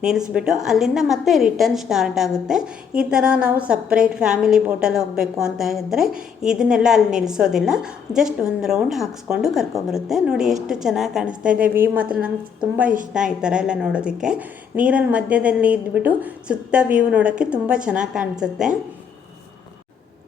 ನಿಲ್ಲಿಸ್ಬಿಟ್ಟು ಅಲ್ಲಿಂದ ಮತ್ತೆ ರಿಟರ್ನ್ ಸ್ಟಾರ್ಟ್ ಆಗುತ್ತೆ. ಈ ಥರ ನಾವು ಸಪ್ರೇಟ್ ಫ್ಯಾಮಿಲಿ ಬೋಟಲ್ಲಿ ಹೋಗಬೇಕು ಅಂತ ಹೇಳಿದ್ರೆ ಇದನ್ನೆಲ್ಲ ಅಲ್ಲಿ ನಿಲ್ಲಿಸೋದಿಲ್ಲ. ಜಸ್ಟ್ ಒಂದು ರೌಂಡ್ ಹಾಕ್ಸ್ಕೊಂಡು ಕರ್ಕೊಂಬರುತ್ತೆ. ನೋಡಿ ಎಷ್ಟು ಚೆನ್ನಾಗಿ ಕಾಣಿಸ್ತಾ ಇದೆ. ವ್ಯೂ ಮಾತ್ರ ನಂಗೆ ತುಂಬ ಇಷ್ಟ ಈ ಥರ ಎಲ್ಲ ನೋಡೋದಕ್ಕೆ. ನೀರಲ್ಲಿ ಮಧ್ಯದಲ್ಲಿ ಇದ್ಬಿಟ್ಟು ಸುತ್ತ ವ್ಯೂ ನೋಡೋಕ್ಕೆ ತುಂಬ ಚೆನ್ನಾಗಿ ಕಾಣಿಸುತ್ತೆ.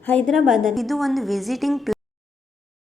ಹೈದರಾಬಾದಲ್ಲಿ ಇದು ಒಂದು ವಿಸಿಟಿಂಗ್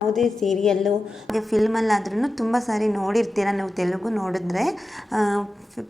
ಯಾವುದೇ ಸೀರಿಯಲ್ಲು ಹಾಗೆ ಫಿಲ್ಮಲ್ಲಾದ್ರೂ ತುಂಬ ಸಾರಿ ನೋಡಿರ್ತೀರ ನೀವು ತೆಲುಗು ನೋಡಿದ್ರೆ.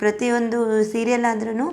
ಪ್ರತಿಯೊಂದು ಸೀರಿಯಲ್ ಆದ್ರೂ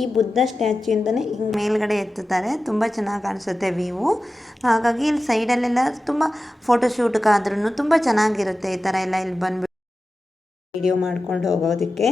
ಈ ಬುದ್ಧ ಸ್ಟ್ಯಾಚ್ಯೂಯಿಂದನೇ ಹಿಂಗೆ ಮೇಲ್ಗಡೆ ಎತ್ತುತ್ತಾರೆ. ತುಂಬ ಚೆನ್ನಾಗಿ ಕಾಣಿಸುತ್ತೆ ವ್ಯೂ. ಹಾಗಾಗಿ ಇಲ್ಲಿ ಸೈಡಲ್ಲೆಲ್ಲ ತುಂಬ ಫೋಟೋಶೂಟ್ಗಾದ್ರೂ ತುಂಬ ಚೆನ್ನಾಗಿರುತ್ತೆ ಈ ಥರ ಎಲ್ಲ ಇಲ್ಲಿ ಬಂದ್ಬಿಟ್ಟು. ವಿಡಿಯೋ ಮಾಡ್ಕೊಂಡು ಹೋಗೋದಕ್ಕೆ.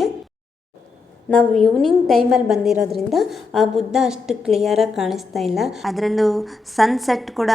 ನಾವು ಈವ್ನಿಂಗ್ ಟೈಮಲ್ಲಿ ಬಂದಿರೋದ್ರಿಂದ ಆ ಬುದ್ಧ ಅಷ್ಟು ಕ್ಲಿಯರಾಗಿ ಕಾಣಿಸ್ತಾ ಇಲ್ಲ. ಅದರಲ್ಲೂ ಸನ್ಸೆಟ್ ಕೂಡ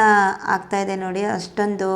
ಆಗ್ತಾ ಇದೆ ನೋಡಿ, ಅಷ್ಟೊಂದು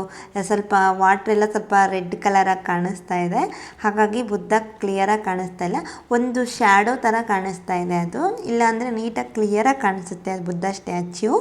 ಸ್ವಲ್ಪ ವಾಟ್ರ್ ಎಲ್ಲ ಸ್ವಲ್ಪ ರೆಡ್ ಕಲರಾಗಿ ಕಾಣಿಸ್ತಾ ಇದೆ. ಹಾಗಾಗಿ ಬುದ್ಧ ಕ್ಲಿಯರಾಗಿ ಕಾಣಿಸ್ತಾ ಇಲ್ಲ. ಒಂದು ಶ್ಯಾಡೋ ಥರ ಕಾಣಿಸ್ತಾ ಇದೆ ಅದು. ಇಲ್ಲಾಂದರೆ ನೀಟಾಗಿ ಕ್ಲಿಯರಾಗಿ ಕಾಣಿಸುತ್ತೆ ಅದು ಬುದ್ಧ ಸ್ಟ್ಯಾಚ್ಯೂ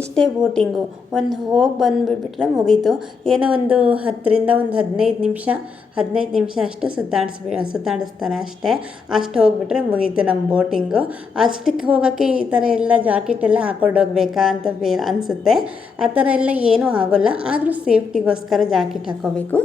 ಇಷ್ಟೇ ಬೋಟಿಂಗು ಒಂದು ಹೋಗಿ ಬಂದುಬಿಟ್ಬಿಟ್ರೆ ಮುಗೀತು. ಏನೋ ಒಂದು ಹತ್ತರಿಂದ ಒಂದು ಹದಿನೈದು ನಿಮಿಷ ಹದಿನೈದು ನಿಮಿಷ ಅಷ್ಟು ಸುತ್ತಾಡಿಸ್ಬಿ ಸುತ್ತಾಡಿಸ್ತಾರೆ ಅಷ್ಟೇ. ಅಷ್ಟು ಹೋಗ್ಬಿಟ್ರೆ ಮುಗೀತು ನಮ್ಮ ಬೋಟಿಂಗು. ಅಷ್ಟಕ್ಕೆ ಹೋಗೋಕ್ಕೆ ಈ ಥರ ಎಲ್ಲ ಜಾಕೆಟ್ ಎಲ್ಲ ಹಾಕೊಂಡು ಹೋಗ್ಬೇಕಾ ಅಂತ ಬೇ ಅನಿಸುತ್ತೆ. ಆ ಥರ ಎಲ್ಲ ಏನೂ ಆಗೋಲ್ಲ. ಆದರೂ ಸೇಫ್ಟಿಗೋಸ್ಕರ ಜಾಕೆಟ್ ಹಾಕೋಬೇಕು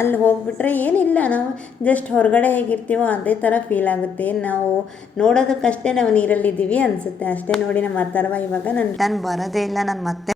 ಅಲ್ಲಿ ಹೋಗ್ಬಿಟ್ರೆ ಏನಿಲ್ಲ. ನಾವು ಜಸ್ಟ್ ಹೊರಗಡೆ ಹೇಗಿರ್ತೀವೋ ಅದೇ ಥರ ಫೀಲ್ ಆಗುತ್ತೆ. ನಾವು ನೋಡೋದಕ್ಕಷ್ಟೇ ನಾವು ನೀರಲ್ಲಿದ್ದೀವಿ ಅನಿಸುತ್ತೆ. ಅಷ್ಟೇ ನೋಡಿ ನಮ್ಮ ಅಥರ್ವ ಇವಾಗ ನನ್ನ ಟನ್ ಬರೋದೇ ಇಲ್ಲ. ನಾನು ಮತ್ತೆ ಆ,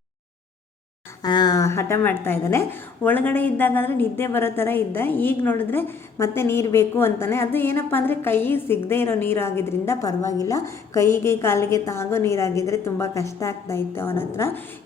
ಹಠ ಮಾಡ್ತಾ ಇದ್ದಾನೆ. ಒಳಗಡೆ ಇದ್ದಾಗ ಅಂದರೆ ನಿದ್ದೆ ಬರೋ ಥರ ಇದ್ದ. ಈಗ ನೋಡಿದ್ರೆ ಮತ್ತೆ ನೀರು ಬೇಕು ಅಂತಾನೆ. ಅದು ಏನಪ್ಪ ಅಂದರೆ ಕೈ ಸಿಗದೇ ಇರೋ ನೀರು ಆಗಿದ್ರಿಂದ ಪರವಾಗಿಲ್ಲ. ಕೈಗೆ ಕಾಲಿಗೆ ತಾಗೋ ನೀರಾಗಿದ್ದರೆ ತುಂಬ ಕಷ್ಟ ಆಗ್ತಾ ಇತ್ತು ಅವನ ಹತ್ರ.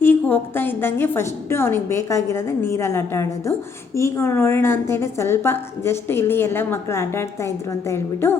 ಈಗ ಹೋಗ್ತಾ ಇದ್ದಂಗೆ ಫಸ್ಟು ಅವನಿಗೆ ಬೇಕಾಗಿರೋದೇ ನೀರಲ್ಲಿ ಆಟ ಆಡೋದು. ಈಗ ನೋಡೋಣ ಅಂತೇಳಿ ಸ್ವಲ್ಪ ಜಸ್ಟ್ ಇಲ್ಲಿ ಎಲ್ಲ ಮಕ್ಕಳು ಆಟ ಆಡ್ತಾ ಇದ್ರು ಅಂತ ಹೇಳ್ಬಿಟ್ಟು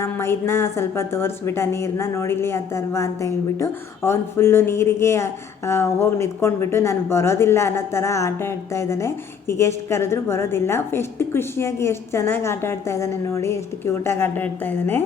ನಮ್ಮ ಇದನ್ನ ಸ್ವಲ್ಪ ತೋರಿಸ್ಬಿಟ್ಟ ನೀರನ್ನ ನೋಡಿಲಿ ಆ ಥರವ ಅಂತ ಹೇಳ್ಬಿಟ್ಟು, ಅವ್ನು ಫುಲ್ಲು ನೀರಿಗೆ ಹೋಗಿ ನಿಂತ್ಕೊಂಡ್ಬಿಟ್ಟು ನಾನು ಬರೋದಿಲ್ಲ. ಅನ್ನೋ ಥರ ಆಟ ಆಡ್ತಾ ಇದ್ದಾನೆ. ಈಗ ಎಷ್ಟು ಕರೆದ್ರೂ ಬರೋದಿಲ್ಲ. ಎಷ್ಟು ಖುಷಿಯಾಗಿ ಎಷ್ಟು ಚೆನ್ನಾಗಿ ಆಟ ಆಡ್ತಾ ಇದ್ದಾನೆ ನೋಡಿ, ಎಷ್ಟು ಕ್ಯೂಟಾಗಿ ಆಟ ಆಡ್ತಾ ಇದ್ದಾನೆ.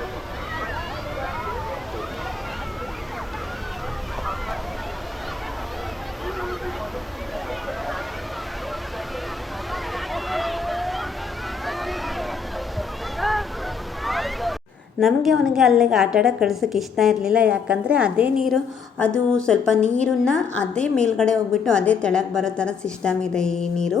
ನಮಗೆ ಅವನಿಗೆ ಅಲ್ಲಿಗೆ ಆಟ ಆಡೋಕೆ ಕಳ್ಸೋಕ್ಕೆ ಇಷ್ಟ ಇರಲಿಲ್ಲ. ಯಾಕಂದರೆ ಅದೇ ನೀರು, ಅದು ಸ್ವಲ್ಪ ನೀರನ್ನು ಅದೇ ಮೇಲ್ಗಡೆ ಹೋಗ್ಬಿಟ್ಟು ಅದೇ ತೆಳಗೆ ಬರೋ ಥರ ಸಿಸ್ಟಮ್ ಇದೆ ಈ ನೀರು.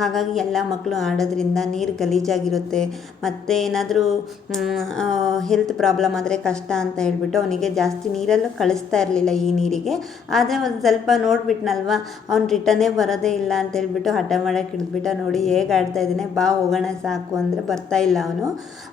ಹಾಗಾಗಿ ಎಲ್ಲ ಮಕ್ಕಳು ಆಡೋದ್ರಿಂದ ನೀರು ಗಲೀಜಾಗಿರುತ್ತೆ. ಮತ್ತು ಏನಾದರೂ ಹೆಲ್ತ್ ಪ್ರಾಬ್ಲಮ್ ಆದರೆ ಕಷ್ಟ ಅಂತ ಹೇಳ್ಬಿಟ್ಟು ಅವನಿಗೆ ಜಾಸ್ತಿ ನೀರಲ್ಲೂ ಕಳಿಸ್ತಾ ಇರಲಿಲ್ಲ ಈ ನೀರಿಗೆ. ಆದರೆ ಒಂದು ಸ್ವಲ್ಪ ನೋಡ್ಬಿಟ್ನಲ್ವ, ಅವ್ನು ರಿಟರ್ನೇ ಬರೋದೇ ಇಲ್ಲ ಅಂತ ಹೇಳ್ಬಿಟ್ಟು ಹಠ ಮಾಡೋಕೆ ಹಿಡಿದ್ಬಿಟ್ಟ ನೋಡಿ, ಹೇಗೆ ಆಡ್ತಾ ಇದ್ದಾನೆ? ಬಾ ಹೋಗೋಣ ಸಾಕು. ಅಂದರೆ ಬರ್ತಾ ಇಲ್ಲ ಅವನು.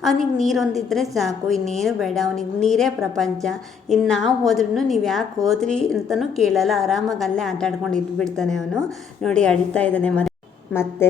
ಅವನಿಗೆ ನೀರು ಒಂದಿದ್ರೆ ಸಾಕು, ಇನ್ನೇನು ಬೇಡ. ಅವನಿಗೆ ನೀರೇ ಪ್ರಪಂಚ. ಇನ್ನು ನಾವು ಹೋದ್ರೂ ನೀವು ಯಾಕೆ ಹೋದ್ರಿ ಅಂತಲೂ ಕೇಳಲ್ಲ. ಆರಾಮಾಗಿ ಅಲ್ಲೇ ಆಟ ಆಡ್ಕೊಂಡು ಇದ್ಬಿಡ್ತಾನೆ ಅವನು. ನೋಡಿ ಅಳ್ತಾ ಇದ್ದಾನೆ ಮತ್ತೆ.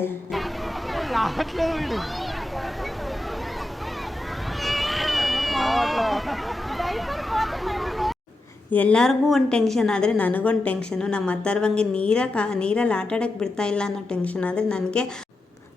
ಎಲ್ಲರಿಗೂ ಒಂದು ಟೆನ್ಷನ್ ಆದರೆ ನನಗೊಂದು ಟೆನ್ಷನು ನಮ್ಮ ಅಥರ್ವಂಗೆ ನೀರ ಕಾ ನೀರಲ್ಲಿ ಆಟ ಬಿಡ್ತಾ ಇಲ್ಲ ಅನ್ನೋ ಟೆನ್ಷನ್ ಆದರೆ ನನಗೆ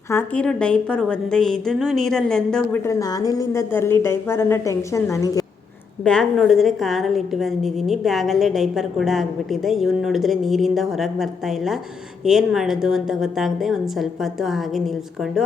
ಹಾಕಿರೋ ಡೈಪರ್ ಒಂದೇ, ಇದನ್ನು ನೀರಲ್ಲಿ ನೆಂದೋಗ್ಬಿಟ್ರೆ ನಾನೆಲ್ಲಿಂದ ತರಲಿ ಡೈಪರ್ ಅನ್ನೋ ಟೆನ್ಷನ್ ನನಗೆ. ಬ್ಯಾಗ್ ನೋಡಿದ್ರೆ ಕಾರಲ್ಲಿ ಇಟ್ಟು ಬಂದಿದ್ದೀನಿ, ಬ್ಯಾಗಲ್ಲೇ ಡೈಪರ್ ಕೂಡ ಆಗಿಬಿಟ್ಟಿದೆ. ಇವ್ನು ನೋಡಿದ್ರೆ ನೀರಿಂದ ಹೊರಗೆ ಬರ್ತಾ ಇಲ್ಲ. ಏನು ಮಾಡೋದು ಅಂತ ಗೊತ್ತಾಗದೆ ಒಂದು ಸ್ವಲ್ಪ ಹೊತ್ತು ಹಾಗೆ ನಿಲ್ಲಿಸ್ಕೊಂಡು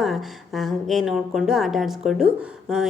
ಹಾಗೆ ನೋಡಿಕೊಂಡು, ಆಟ ಆಡಿಸ್ಕೊಂಡು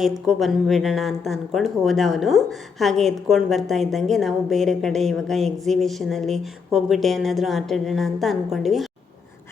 ಎತ್ಕೊ ಬಂದುಬಿಡೋಣ ಅಂತ ಅಂದ್ಕೊಂಡು ಹೋದ ಅವನು ಹಾಗೆ ಎತ್ಕೊಂಡು ಬರ್ತಾ ಇದ್ದಂಗೆ ನಾವು ಬೇರೆ ಕಡೆ ಇವಾಗ ಎಕ್ಸಿಬಿಷನಲ್ಲಿ ಹೋಗ್ಬಿಟ್ಟು ಏನಾದರೂ ಆಟಾಡೋಣ ಅಂತ ಅಂದ್ಕೊಂಡ್ವಿ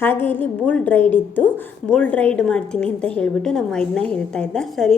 ಹಾಗೆ ಇಲ್ಲಿ ಬೂಲ್ ರೈಡ್ ಇತ್ತು. ಬೂಲ್ ರೈಡ್ ಮಾಡ್ತೀನಿ ಅಂತ ಹೇಳಿಬಿಟ್ಟು ನಮ್ಮ ಇದನ್ನ ಹೇಳ್ತಾ ಇದ್ದ. ಸರಿ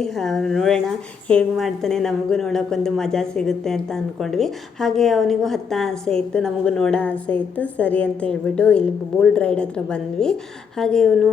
ನೋಡೋಣ ಹೇಗೆ ಮಾಡ್ತಾನೆ, ನಮಗೂ ನೋಡೋಕ್ಕೊಂದು ಮಜಾ ಸಿಗುತ್ತೆ ಅಂತ ಅಂದ್ಕೊಂಡ್ವಿ ಹಾಗೆ ಅವನಿಗೂ ಹತ್ತ ಆಸೆ ಇತ್ತು, ನಮಗೂ ನೋಡೋ ಆಸೆ ಇತ್ತು. ಸರಿ ಅಂತ ಹೇಳಿಬಿಟ್ಟು ಇಲ್ಲಿ ಬೂಲ್ ರೈಡ್ ಹತ್ರ ಬಂದ್ವಿ. ಹಾಗೆ ಇವನು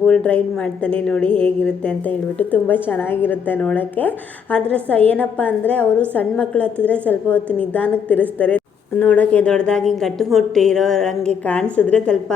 ಬೂಲ್ ರೈಡ್ ಮಾಡ್ತಾನೆ ನೋಡಿ ಹೇಗಿರುತ್ತೆ ಅಂತ ಹೇಳಿಬಿಟ್ಟು ತುಂಬ ಚೆನ್ನಾಗಿರುತ್ತೆ ನೋಡೋಕ್ಕೆ. ಆದರೆ ಸ ಏನಪ್ಪ ಅಂದರೆ, ಅವರು ಸಣ್ಣ ಮಕ್ಕಳು ಹತ್ತಿದ್ರೆ ಸ್ವಲ್ಪ ಹೊತ್ತು ನಿಧಾನಕ್ಕೆ ತಿರುಗಿಸ್ತಾರೆ ನೋಡೋಕ್ಕೆ ದೊಡ್ಡದಾಗಿ ಗಟ್ಟು ಮುಟ್ಟು ಇರೋ ಹಂಗೆ ಕಾಣಿಸಿದ್ರೆ ಸ್ವಲ್ಪ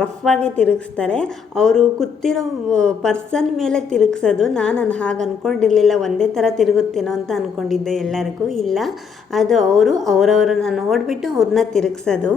ರಫ್ಫಾಗಿ ತಿರುಗಿಸ್ತಾರೆ. ಅವರು ಕೂತಿರೋ ಪರ್ಸನ್ ಮೇಲೆ ತಿರುಗಿಸೋದು ನಾನು ಹಾಗೆ ಅಂದ್ಕೊಂಡಿರಲಿಲ್ಲ ಒಂದೇ ಥರ ತಿರುಗುತ್ತೇನೋ ಅಂತ ಅಂದ್ಕೊಂಡಿದ್ದೆ ಎಲ್ಲರಿಗೂ. ಇಲ್ಲ, ಅದು ಅವರು ಅವರವ್ರನ್ನ ನೋಡಿಬಿಟ್ಟು ಅವ್ರನ್ನ ತಿರುಗಿಸೋದು.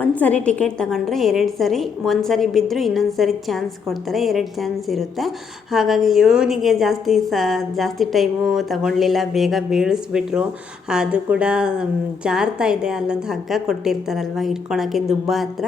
ಒಂದು ಸರಿ ಟಿಕೆಟ್ ತಗೊಂಡ್ರೆ ಎರಡು ಸರಿ, ಒಂದು ಸರಿ ಬಿದ್ದರೂ ಇನ್ನೊಂದು ಸರಿ ಚಾನ್ಸ್ ಕೊಡ್ತಾರೆ, ಎರಡು ಚಾನ್ಸ್ ಇರುತ್ತೆ. ಹಾಗಾಗಿ ಇವನಿಗೆ ಜಾಸ್ತಿ ಸ, ಜಾಸ್ತಿ ಟೈಮು ತಗೊಳ್ಳಿಲ್ಲ, ಬೇಗ ಬೀಳಿಸ್ಬಿಟ್ರು. ಅದು ಕೂಡ ಜಾರ್ತಾ ಇದೆ, ಅಲ್ಲೊಂದು ಹಗ್ಗ ಕೊಟ್ಟಿರ್ತಾರಲ್ವ ಇಟ್ಕೊಳಕ್ಕೆ ದುಬ್ಬ ಹತ್ರ.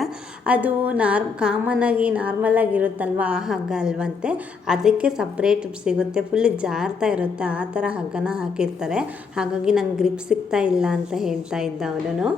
ಅದು ನಾರ್ ಕಾಮನಾಗಿ ನಾರ್ಮಲಾಗಿ ಇರುತ್ತಲ್ವ, ಆ ಹಗ್ಗ ಅಲ್ವಂತೆ. ಅದಕ್ಕೆ ಸಪ್ರೇಟ್ ಸಿಗುತ್ತೆ ಫುಲ್ ಜಾರ್ತಾ ಇರುತ್ತೆ, ಆ ಥರ ಹಗ್ಗನ ಹಾಕಿರ್ತಾರೆ. ಹಾಗಾಗಿ ನಂಗೆ ಗ್ರಿಪ್ ಸಿಗ್ತಾ ಇಲ್ಲ ಅಂತ ಹೇಳ್ತಾ ಇದ್ದ ಅವನು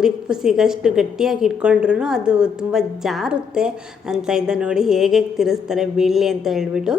ಗ್ರಿಪ್ ಸಿಗಷ್ಟು ಗಟ್ಟಿಯಾಗಿ ಇಟ್ಕೊಂಡ್ರೂ ಅದು ತುಂಬ ಜಾರುತ್ತೆ ಅಂತ ಇದ್ದ ನೋಡಿ ಹೇಗೆ ತಿರುಗಿಸ್ತಾರೆ ಬೀಳಲಿ ಅಂತ ಹೇಳ್ಬಿಟ್ಟು.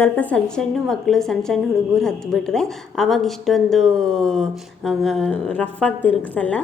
ಸ್ವಲ್ಪ ಸಣ್ಣ ಸಣ್ಣ ಮಕ್ಕಳು ಸಣ್ಣ ಸಣ್ಣ ಹುಡುಗರು ಹತ್ಬಿಟ್ರೆ ಆವಾಗ ಇಷ್ಟೊಂದು ರಫಾಗಿ ತಿರುಗಿಸಲ್ಲ.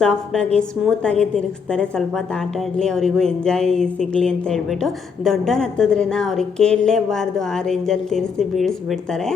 ಸಾಫ್ಟಾಗಿ ಸ್ಮೂತಾಗಿ ತಿರುಗಿಸ್ತಾರೆ. ಸ್ವಲ್ಪ ಹೊತ್ತು ಆಟ ಆಡಲಿ, ಅವರಿಗೂ ಎಂಜಾಯ್ ಸಿಗಲಿ ಅಂತ ಹೇಳಿಬಿಟ್ಟು ದೊಡ್ಡವ್ರು ಹತ್ತಿದ್ರೇನ ಅವ್ರಿಗೆ ಕೇಳಲೇಬಾರ್ದು. ಆ ರೇಂಜಲ್ಲಿ ತಿರುಗಿಸಿ ಬೀಳಿಸ್ಬಿಡ್ತಾರೆ.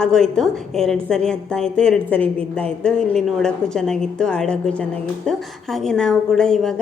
ಆಗೋಯ್ತು. ಎರಡು ಸರಿ ಹತ್ತಾಯಿತು, ಎರಡು ಸರಿ ಬಿದ್ದಾಯಿತು. ಇಲ್ಲಿ ನೋಡೋಕ್ಕೂ ಚೆನ್ನಾಗಿತ್ತು, ಆಡೋಕ್ಕೂ ಚೆನ್ನಾಗಿತ್ತು. ಹಾಗೆ ನಾವು ಕೂಡ ಇವಾಗ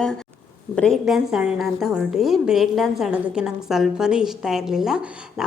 ಬ್ರೇಕ್ ಡ್ಯಾನ್ಸ್ ಆಡೋಣ ಅಂತ ಹೊರಟ್ವಿ. ಬ್ರೇಕ್ ಡ್ಯಾನ್ಸ್ ಆಡೋದಕ್ಕೆ ನಂಗೆ ಸ್ವಲ್ಪನೂ ಇಷ್ಟ ಇರಲಿಲ್ಲ.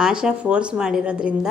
ಆಶಾ ಫೋರ್ಸ್ ಮಾಡಿರೋದ್ರಿಂದ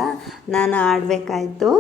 ನಾನು ಆಡಬೇಕಾಯ್ತು.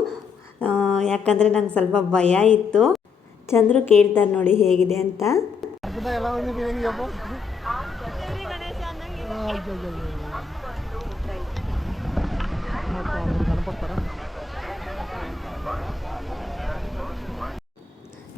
ಯಾಕಂದರೆ ನಂಗೆ ಸ್ವಲ್ಪ ಭಯ ಇತ್ತು. ಚಂದ್ರು ಕೇಳ್ತಾರೆ ನೋಡಿ ಹೇಗಿದೆ ಅಂತ.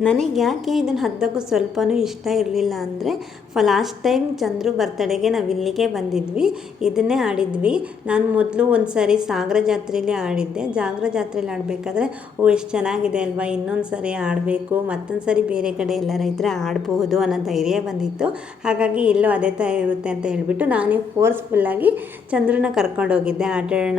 ನನಗೆ ಯಾಕೆ ಇದನ್ನು ಹದ್ದಕ್ಕೂ ಸ್ವಲ್ಪನೂ ಇಷ್ಟ ಇರಲಿಲ್ಲ ಅಂದರೆ, ಫ, ಲಾಸ್ಟ್ ಟೈಮ್ ಚಂದ್ರು ಬರ್ತಡೆಗೆ ನಾವು ಇಲ್ಲಿಗೆ ಬಂದಿದ್ವಿ, ಇದನ್ನೇ ಆಡಿದ್ವಿ. ನಾನು ಮೊದಲು ಒಂದು ಸಾರಿ ಸಾಗರ ಜಾತ್ರೆಯಲ್ಲಿ ಆಡಿದ್ದೆ. ಜಾಗರ ಜಾತ್ರೆಯಲ್ಲಿ ಆಡಬೇಕಾದ್ರೆ, ಓ, ಎಷ್ಟು ಚೆನ್ನಾಗಿದೆ ಅಲ್ವಾ ಇನ್ನೊಂದು ಸಾರಿ ಆಡಬೇಕು ಮತ್ತೊಂದು ಸಾರಿ ಬೇರೆ ಕಡೆ ಎಲ್ಲರ ಇದ್ದರೆ ಆಡಬಹುದು ಅನ್ನೋ ಧೈರ್ಯ ಬಂದಿತ್ತು. ಹಾಗಾಗಿ ಇಲ್ಲೂ ಅದೇ ಥರ ಇರುತ್ತೆ ಅಂತ ಹೇಳ್ಬಿಟ್ಟು ನಾನೇ ಫೋರ್ಸ್ಫುಲ್ಲಾಗಿ ಚಂದ್ರನ ಕರ್ಕೊಂಡು ಹೋಗಿದ್ದೆ. ಆಟ ಆಡೋಣ,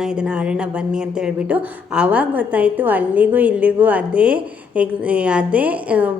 ಇದನ್ನು ಆಡೋಣ, ಬನ್ನಿ ಅಂತ ಹೇಳಿಬಿಟ್ಟು. ಆವಾಗ ಗೊತ್ತಾಯಿತು, ಅಲ್ಲಿಗೂ ಇಲ್ಲಿಗೂ ಅದೇ, ಎಗ್, ಅದೇ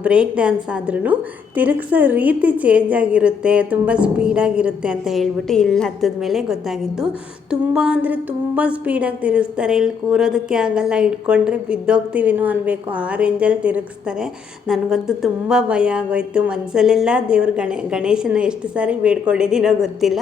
ಬ್ರೇಕ್ ಡ್ಯಾನ್ಸ್ ಆದ್ರೂ ತಿರುಗಿಸೋ ರೀತಿ ಚೇಂಜ್ ಆಗಿರುತ್ತೆ, ತುಂಬ ಸ್ಪೀಡಾಗಿರುತ್ತೆ ಅಂತ ಹೇಳ್ಬಿಟ್ಟು ಇಲ್ಲಿ ಹತ್ತದ ಮೇಲೆ ಗೊತ್ತಾಗಿದ್ದು. ತುಂಬ ಅಂದರೆ ತುಂಬ ಸ್ಪೀಡಾಗಿ ತಿರುಗಿಸ್ತಾರೆ, ಇಲ್ಲಿ ಕೂರೋದಕ್ಕೆ ಆಗಲ್ಲ ಇಟ್ಕೊಂಡ್ರೆ ಬಿದ್ದೋಗ್ತೀವಿನೋ ಅನ್ನಬೇಕು ಆ ರೇಂಜಲ್ಲಿ ತಿರುಗಿಸ್ತಾರೆ. ನನಗಂತೂ ತುಂಬ ಭಯ ಆಗೋಯ್ತು ಮನಸ್ಸಲ್ಲೆಲ್ಲ ದೇವ್ರ ಗಣೆ ಗಣೇಶನ ಎಷ್ಟು ಸಾರಿ ಬೇಡ್ಕೊಂಡಿದ್ದೀನೋ ಗೊತ್ತಿಲ್ಲ,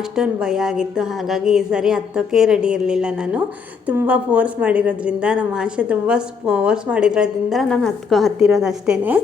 ಅಷ್ಟೊಂದು ಭಯ ಆಗಿತ್ತು. ಹಾಗಾಗಿ ಈ ಸಾರಿ ಹತ್ತೋಕೆ ರೆಡಿ ಇರಲಿಲ್ಲ ನಾನು. ತುಂಬ ಫೋರ್ಸ್ ಮಾಡಿರೋದ್ರಿಂದ, ನಮ್ಮ ಆಶೆ ತುಂಬ ಫೋರ್ಸ್ ಮಾಡಿರೋದ್ರಿಂದ ನಾನು ಹತ್ಕೊ, ಹತ್ತಿರೋದು ಮಾಡ್ತೇನೆ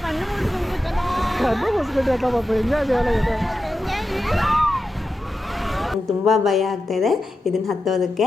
കണ്ണു മൂടിക്കൊണ്ടിരിക്കുന്നു കണ്ണു മൂടിക്കൊണ്ടിരിക്കാം പാപ്പ. എൻജോയ് ചെയ്യാലോ കേട്ടോ ನಂಗೆ ತುಂಬ ಭಯ ಇದೆ ಇದನ್ನು ಹತ್ತೋದಕ್ಕೆ.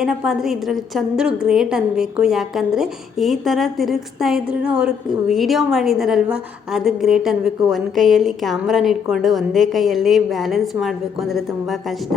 ಏನಪ್ಪ ಅಂದರೆ ಇದರಲ್ಲಿ ಚಂದ್ರು ಗ್ರೇಟ್ ಅನ್ನಬೇಕು ಯಾಕಂದರೆ ಈ ಥರ ತಿರುಗಿಸ್ತಾ ಇದ್ರೂ ಅವರು ವಿಡಿಯೋ ಮಾಡಿದಾರಲ್ವ? ಅದು ಗ್ರೇಟ್ ಅನ್ನಬೇಕು ಒಂದು ಕೈಯಲ್ಲಿ ಕ್ಯಾಮ್ರಾನ ಇಟ್ಕೊಂಡು ಒಂದೇ ಕೈಯಲ್ಲಿ ಬ್ಯಾಲೆನ್ಸ್ ಮಾಡಬೇಕು ಅಂದರೆ ತುಂಬ ಕಷ್ಟ.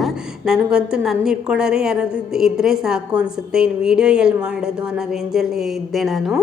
ನನಗಂತೂ ನನ್ನ ಹಿಡ್ಕೊಳ್ಳೋರೆ ಯಾರಾದರೂ ಇದ್ದರೆ ಸಾಕು ಅನಿಸುತ್ತೆ. ಇನ್ನು ವಿಡಿಯೋ ಎಲ್ಲಿ ಮಾಡೋದು ಅನ್ನೋ ರೇಂಜಲ್ಲಿ ಇದ್ದೆ ನಾನು.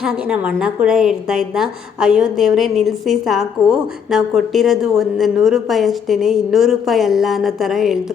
ಹಾಗೆ ನಮ್ಮ ಅಣ್ಣ ಕೂಡ ಹೇಳ್ತಾ ಇದ್ದ, ಅಯ್ಯೋ ದೇವರೇ, ನಿಲ್ಲಿಸಿ, ಸಾಕು. ನಾವು ಕೊಟ್ಟಿರೋದು ಒಂದು ನೂರು ರೂಪಾಯಿ ಅಷ್ಟೇ ಇನ್ನೂರು ರೂಪಾಯಿ ಅಲ್ಲ ಅನ್ನೋ ಥರ ಹೇಳ್ದು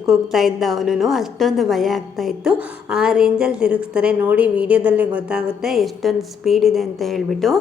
ಇದ್ದ ಅವನು ಅಷ್ಟೊಂದು ಭಯ ಆಗ್ತಾ ಇತ್ತು. ಆ ರೇಂಜಲ್ಲಿ ತಿರುಗಿಸ್ತಾರೆ. ನೋಡಿ, ವಿಡಿಯೋದಲ್ಲೇ ಗೊತ್ತಾಗುತ್ತೆ ಎಷ್ಟೊಂದು ಸ್ಪೀಡ್ ಇದೆ ಅಂತ ಹೇಳಿಬಿಟ್ಟು.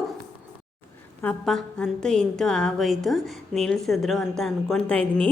ಅಪ್ಪ, ಅಂತೂ ಇಂತೂ ಆಗೋಯ್ತು. ನಿಲ್ಲಿಸಿದ್ರು ಅಂತ ಅಂದ್ಕೊತಾ ಇದ್ದೀನಿ.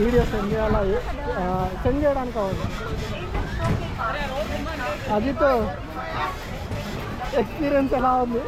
వీడియో సెండ్ చేయాలా? సెండ్ చేయడానికి అవ్వదు అదితో ఎక్స్పీరియన్స్ ఎలా ఉంది?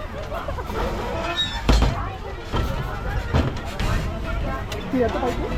ఎంత పైకి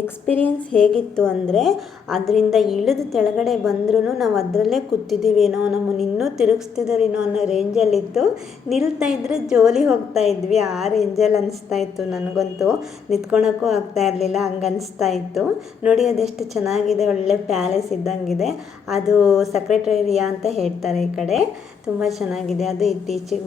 ಎಕ್ಸ್ಪೀರಿಯೆನ್ಸ್ ಹೇಗಿತ್ತು ಅಂದರೆ ಅದರಿಂದ ಇಳಿದು ಕೆಳಗಡೆ ಬಂದ್ರೂ ನಾವು ಅದರಲ್ಲೇ ಕೂತಿದ್ದೀವೇನೋ ನಮ್ಮನ್ನು ಇನ್ನೂ ತಿರುಗಿಸ್ತಿದ್ದಾರೇನೋ ಅನ್ನೋ ರೇಂಜಲ್ಲಿತ್ತು ನಿಲ್ತಾ ಇದ್ದರೆ ಜೋಲಿ ಹೋಗ್ತಾ ಇದ್ವಿ. ಆ ರೇಂಜಲ್ಲಿ ಅನಿಸ್ತಾ ಇತ್ತು ನನಗಂತೂ. ನಿಂತ್ಕೊಳಕ್ಕೂ ಆಗ್ತಾ ಇರಲಿಲ್ಲ, ಹಂಗೆ ಅನಿಸ್ತಾ ಇತ್ತು. ನೋಡಿ ಅದೆಷ್ಟು ಚೆನ್ನಾಗಿದೆ, ಒಳ್ಳೆ ಪ್ಯಾಲೇಸ್ ಇದ್ದಂಗಿದೆ. ಅದು ಸೆಕ್ರೆಟೇರಿಯಾ ಅಂತ ಹೇಳ್ತಾರೆ ಈ ಕಡೆ. ತುಂಬ ಚೆನ್ನಾಗಿದೆ. ಅದು ಇತ್ತೀಚೆಗೆ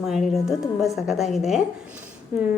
ಮಾಡಿರೋದು. ತುಂಬ ಸಖತ್ತಾಗಿದೆ.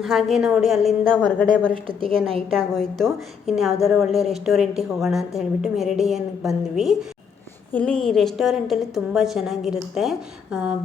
ಹಾಗೆ ನೋಡಿ ಅಲ್ಲಿಂದ ಹೊರಗಡೆ ಬರೋಷ್ಟೊತ್ತಿಗೆ ನೈಟ್ ಆಗೋಯಿತು. ಇನ್ನು ಯಾವ್ದಾದ್ರು ಒಳ್ಳೆ ರೆಸ್ಟೋರೆಂಟಿಗೆ ಹೋಗೋಣ ಅಂತ ಹೇಳಿಬಿಟ್ಟು ಮೆರಿಡಿಯನ್ಗೆ ಬಂದ್ವಿ. ಇಲ್ಲಿ ಈ ರೆಸ್ಟೋರೆಂಟಲ್ಲಿ ತುಂಬ ಚೆನ್ನಾಗಿರುತ್ತೆ.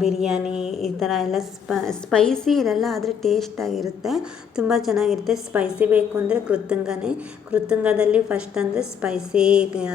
ಬಿರಿಯಾನಿ ಈ ಥರ ಎಲ್ಲ ಸ್ಪ, ಸ್ಪೈಸಿ ಇರಲ್ಲ, ಆದರೆ ಟೇಸ್ಟಾಗಿರುತ್ತೆ. ತುಂಬ ಚೆನ್ನಾಗಿರುತ್ತೆ. ಸ್ಪೈಸಿ ಬೇಕು ಅಂದರೆ ಕೃತುಂಗನೇ. ಕೃತಂಗದಲ್ಲಿ ಫಸ್ಟ್ ಅಂದರೆ ಸ್ಪೈಸಿ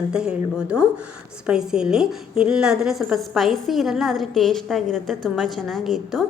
ಅಂತ ಹೇಳ್ಬೋದು ಸ್ಪೈಸಿಯಲ್ಲಿ. ಇಲ್ಲಾದರೆ ಸ್ವಲ್ಪ ಸ್ಪೈಸಿ ಇರಲ್ಲ, ಆದರೆ ಟೇಸ್ಟಾಗಿರುತ್ತೆ. ತುಂಬ ಚೆನ್ನಾಗಿತ್ತು.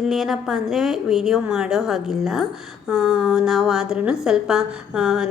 ಇಲ್ಲಿ ಏನಪ್ಪ ಅಂದರೆ ವಿಡಿಯೋ ಮಾಡೋ ಹಾಗಿಲ್ಲ. ನಾವು ಆದ್ರೂ ಸ್ವಲ್ಪ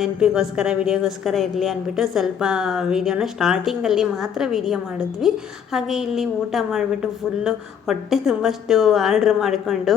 ನೆನಪಿಗೋಸ್ಕರ, ವಿಡಿಯೋಗೋಸ್ಕರ ಇರಲಿ ಅಂದ್ಬಿಟ್ಟು ಸ್ವಲ್ಪ ವಿಡಿಯೋನ ಸ್ಟಾರ್ಟಿಂಗಲ್ಲಿ ಮಾತ್ರ ವಿಡಿಯೋ ಮಾಡಿದ್ವಿ. ಹಾಗೆ ಇಲ್ಲಿ ಊಟ ಮಾಡಿಬಿಟ್ಟು ಫುಲ್ಲು ಹೊಟ್ಟೆ ತುಂಬಷ್ಟು ಆರ್ಡ್ರ್ ಮಾಡಿಕೊಂಡು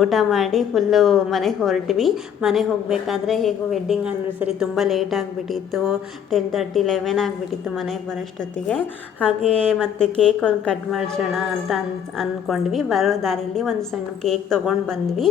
ಊಟ ಮಾಡಿ ಫುಲ್ಲು ಮನೆಗೆ ಹೊರಟ್ವಿ. ಮನೆಗೆ ಹೋಗಬೇಕಾದ್ರೆ ಹೇಗೂ ವೆಡ್ಡಿಂಗ್ ಆ್ಯನಿವರ್ಸರಿ ತುಂಬ ಲೇಟ್ ಆಗಿಬಿಟ್ಟಿತ್ತು. ಟೆನ್ ತರ್ಟಿ ಲೆವೆನ್ ಆಗಿಬಿಟ್ಟಿತ್ತು ಮನೆಗೆ ಬರೋಷ್ಟೊತ್ತಿಗೆ. ಹಾಗೆ ಮತ್ತು ಕೇಕ್ ಒಂದು ಕಟ್ ಮಾಡಿಸೋಣ ಅಂತ ಅನ್ ಅಂದ್ಕೊಂಡ್ವಿ ಬರೋ ದಾರಿಯಲ್ಲಿ ಒಂದು ಸಣ್ಣ ಕೇಕ್ ತೊಗೊಂಡು ಬಂದ್ವಿ.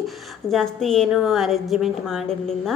ಜಾಸ್ತಿ ಏನು ಅರೇಂಜ್ಮೆಂಟ್ ಮಾಡಿರಲಿಲ್ಲ.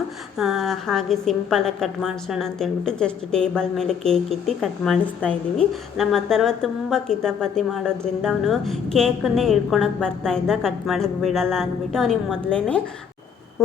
ಹಾಗೆ ಸಿಂಪಲಾಗಿ ಕಟ್ ಮಾಡಿಸೋಣ ಅಂತ ಹೇಳ್ಬಿಟ್ಟು ಜಸ್ಟ್ ಟೇಬಲ್ ಮೇಲೆ ಕೇಕ್ ಇಟ್ಟು ಕಟ್ ಮಾಡಿಸ್ತಾ ಇದ್ದೀವಿ. ನಮ್ಮ ಅಥರ್ವ ತುಂಬ ಕಿತಾಪತಿ ಮಾಡೋದ್ರಿಂದ ಅವನು ಕೇಕನ್ನೇ ಬರ್ತಾ ಇದ್ದ ಕಟ್ ಮಾಡೋಕ್ಕೆ ಬಿಡಲ್ಲ ಅಂದ್ಬಿಟ್ಟು ಅವನಿಗೆ ಮೊದಲೇ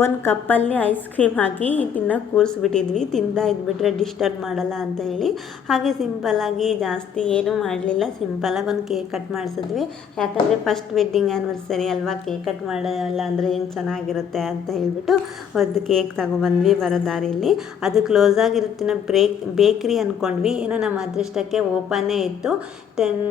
ಒಂದು ಕಪ್ಪಲ್ಲಿ ಐಸ್ ಕ್ರೀಮ್ ಹಾಕಿ ತಿನ್ನೋಕೆ ಕೂರಿಸ್ಬಿಟ್ಟಿದ್ವಿ. ತಿಂತಾ ಇದ್ಬಿಟ್ರೆ ಡಿಸ್ಟರ್ಬ್ ಮಾಡಲ್ಲ ಅಂತ ಹೇಳಿ. ಹಾಗೆ ಸಿಂಪಲ್ಲಾಗಿ ಜಾಸ್ತಿ ಏನೂ ಮಾಡಲಿಲ್ಲ. ಸಿಂಪಲಾಗಿ ಒಂದು ಕೇಕ್ ಕಟ್ ಮಾಡಿಸಿದ್ವಿ. ಯಾಕಂದರೆ ಫಸ್ಟ್ ವೆಡ್ಡಿಂಗ್ ಆ್ಯನಿವರ್ಸರಿ ಅಲ್ವಾ? ಕೇಕ್ ಕಟ್ ಮಾಡಲ್ಲ ಅಂದರೆ ಏನು ಚೆನ್ನಾಗಿರುತ್ತೆ ಅಂತ ಹೇಳಿಬಿಟ್ಟು ಒಂದು ಕೇಕ್ ತಗೊಬಂದ್ವಿ ಬರೋ ದಾರಿಯಲ್ಲಿ ಅದು ಕ್ಲೋಸ್ ಆಗಿರುತ್ತೆ ಬ್ರೇಕ್ ಬೇಕ್ರಿ ಅಂದ್ಕೊಂಡ್ವಿ ಏನೋ ನಮ್ಮ ಅದೃಷ್ಟಕ್ಕೆ ಓಪನ್ನೇ ಇತ್ತು. ಟೆನ್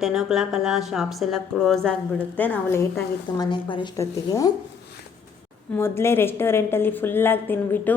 ಟೆನ್ ಓ ಕ್ಲಾಕ್ ಎಲ್ಲ ಶಾಪ್ಸ್ ಎಲ್ಲ ಕ್ಲೋಸ್ ಆಗಿಬಿಡುತ್ತೆ. ನಾವು ಲೇಟಾಗಿತ್ತು ಮನೆಗೆ ಬರೋಷ್ಟೊತ್ತಿಗೆ ಮೊದಲೇ ರೆಸ್ಟೋರೆಂಟಲ್ಲಿ ಫುಲ್ಲಾಗಿ ತಿಂದ್ಬಿಟ್ಟು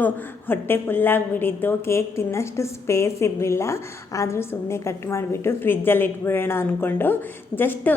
ಹೊಟ್ಟೆ ಫುಲ್ಲಾಗಿಬಿಟ್ಟಿತ್ತು ಕೇಕ್ ತಿನ್ನೋಷ್ಟು ಸ್ಪೇಸ್ ಇರಲಿಲ್ಲ. ಆದರೂ ಸುಮ್ಮನೆ ಕಟ್ ಮಾಡಿಬಿಟ್ಟು ಫ್ರಿಜ್ಜಲ್ಲಿ ಇಟ್ಬಿಡೋಣ ಅಂದ್ಕೊಂಡು ಜಸ್ಟ್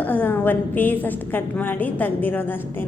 ಒಂದು ಪೀಸ್ ಅಷ್ಟು ಕಟ್ ಮಾಡಿ ತೆಗ್ದಿರೋದಷ್ಟೇ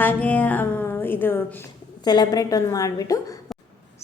ಹಾಗೆ ಇದು ಸೆಲೆಬ್ರೇಟ್ ಒಂದು ಮಾಡಿಬಿಟ್ಟು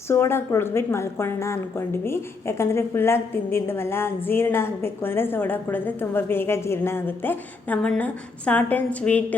ಸೋಡಾ ಕುಡಿದ್ಬಿಟ್ಟು ಮಲ್ಕೊಳ್ಳೋಣ ಅಂದ್ಕೊಂಡ್ವಿ ಯಾಕಂದರೆ ಫುಲ್ಲಾಗಿ ತಿಂದಿದ್ದವಲ್ಲ, ಜೀರ್ಣ ಆಗಬೇಕು ಅಂದರೆ ಸೋಡಾ ಕುಡಿದ್ರೆ ತುಂಬ ಬೇಗ ಜೀರ್ಣ ಆಗುತ್ತೆ. ನಮ್ಮಣ್ಣ ಸಾಲ್ಟ್ ಆ್ಯಂಡ್ ಸ್ವೀಟ್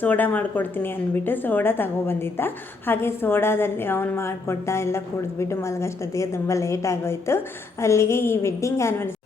ಸೋಡಾ ಮಾಡಿಕೊಡ್ತೀನಿ ಅಂದ್ಬಿಟ್ಟು ಸೋಡಾ ತಗೊಬಂದಿದ್ದ ಹಾಗೆ ಸೋಡಾದಲ್ಲಿ ಅವನು ಮಾಡಿಕೊಟ್ಟ ಎಲ್ಲ ಕುಡಿದ್ಬಿಟ್ಟು ಮಲಗೋಷ್ಟೊತ್ತಿಗೆ ತುಂಬ ಲೇಟ್ ಆಗೋಯಿತು. ಅಲ್ಲಿಗೆ ಈ ವೆಡ್ಡಿಂಗ್ ಆ್ಯನಿವರ್ಸರಿ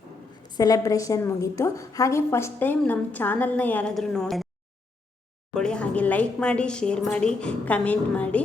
ಸೆಲೆಬ್ರೇಷನ್ ಮುಗೀತು. ಹಾಗೆ ಫಸ್ಟ್ ಟೈಮ್ ನಮ್ಮ ಚಾನಲ್ನ ಯಾರಾದರೂ ನೋಡಿ ಹಾಗೆ ಲೈಕ್ ಮಾಡಿ ಶೇರ್ ಮಾಡಿ ಕಮೆಂಟ್ ಮಾಡಿ.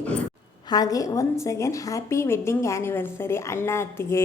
ಹಾಗೆ once again happy wedding anniversary ಅಣ್ಣ ಅತ್ತಿಗೆ.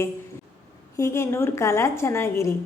ಹೀಗೆ ನೂರು ಕಾಲ ಚೆನ್ನಾಗಿರಿ.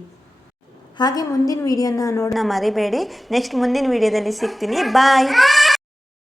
ಹಾಗೆ ಮುಂದಿನ ವೀಡಿಯೋನ ನೋಡೋಣ ಮರಿಬೇಡಿ. ನೆಕ್ಸ್ಟ್ ಮುಂದಿನ ವೀಡಿಯೋದಲ್ಲಿ ಸಿಗ್ತೀನಿ. ಬಾಯ್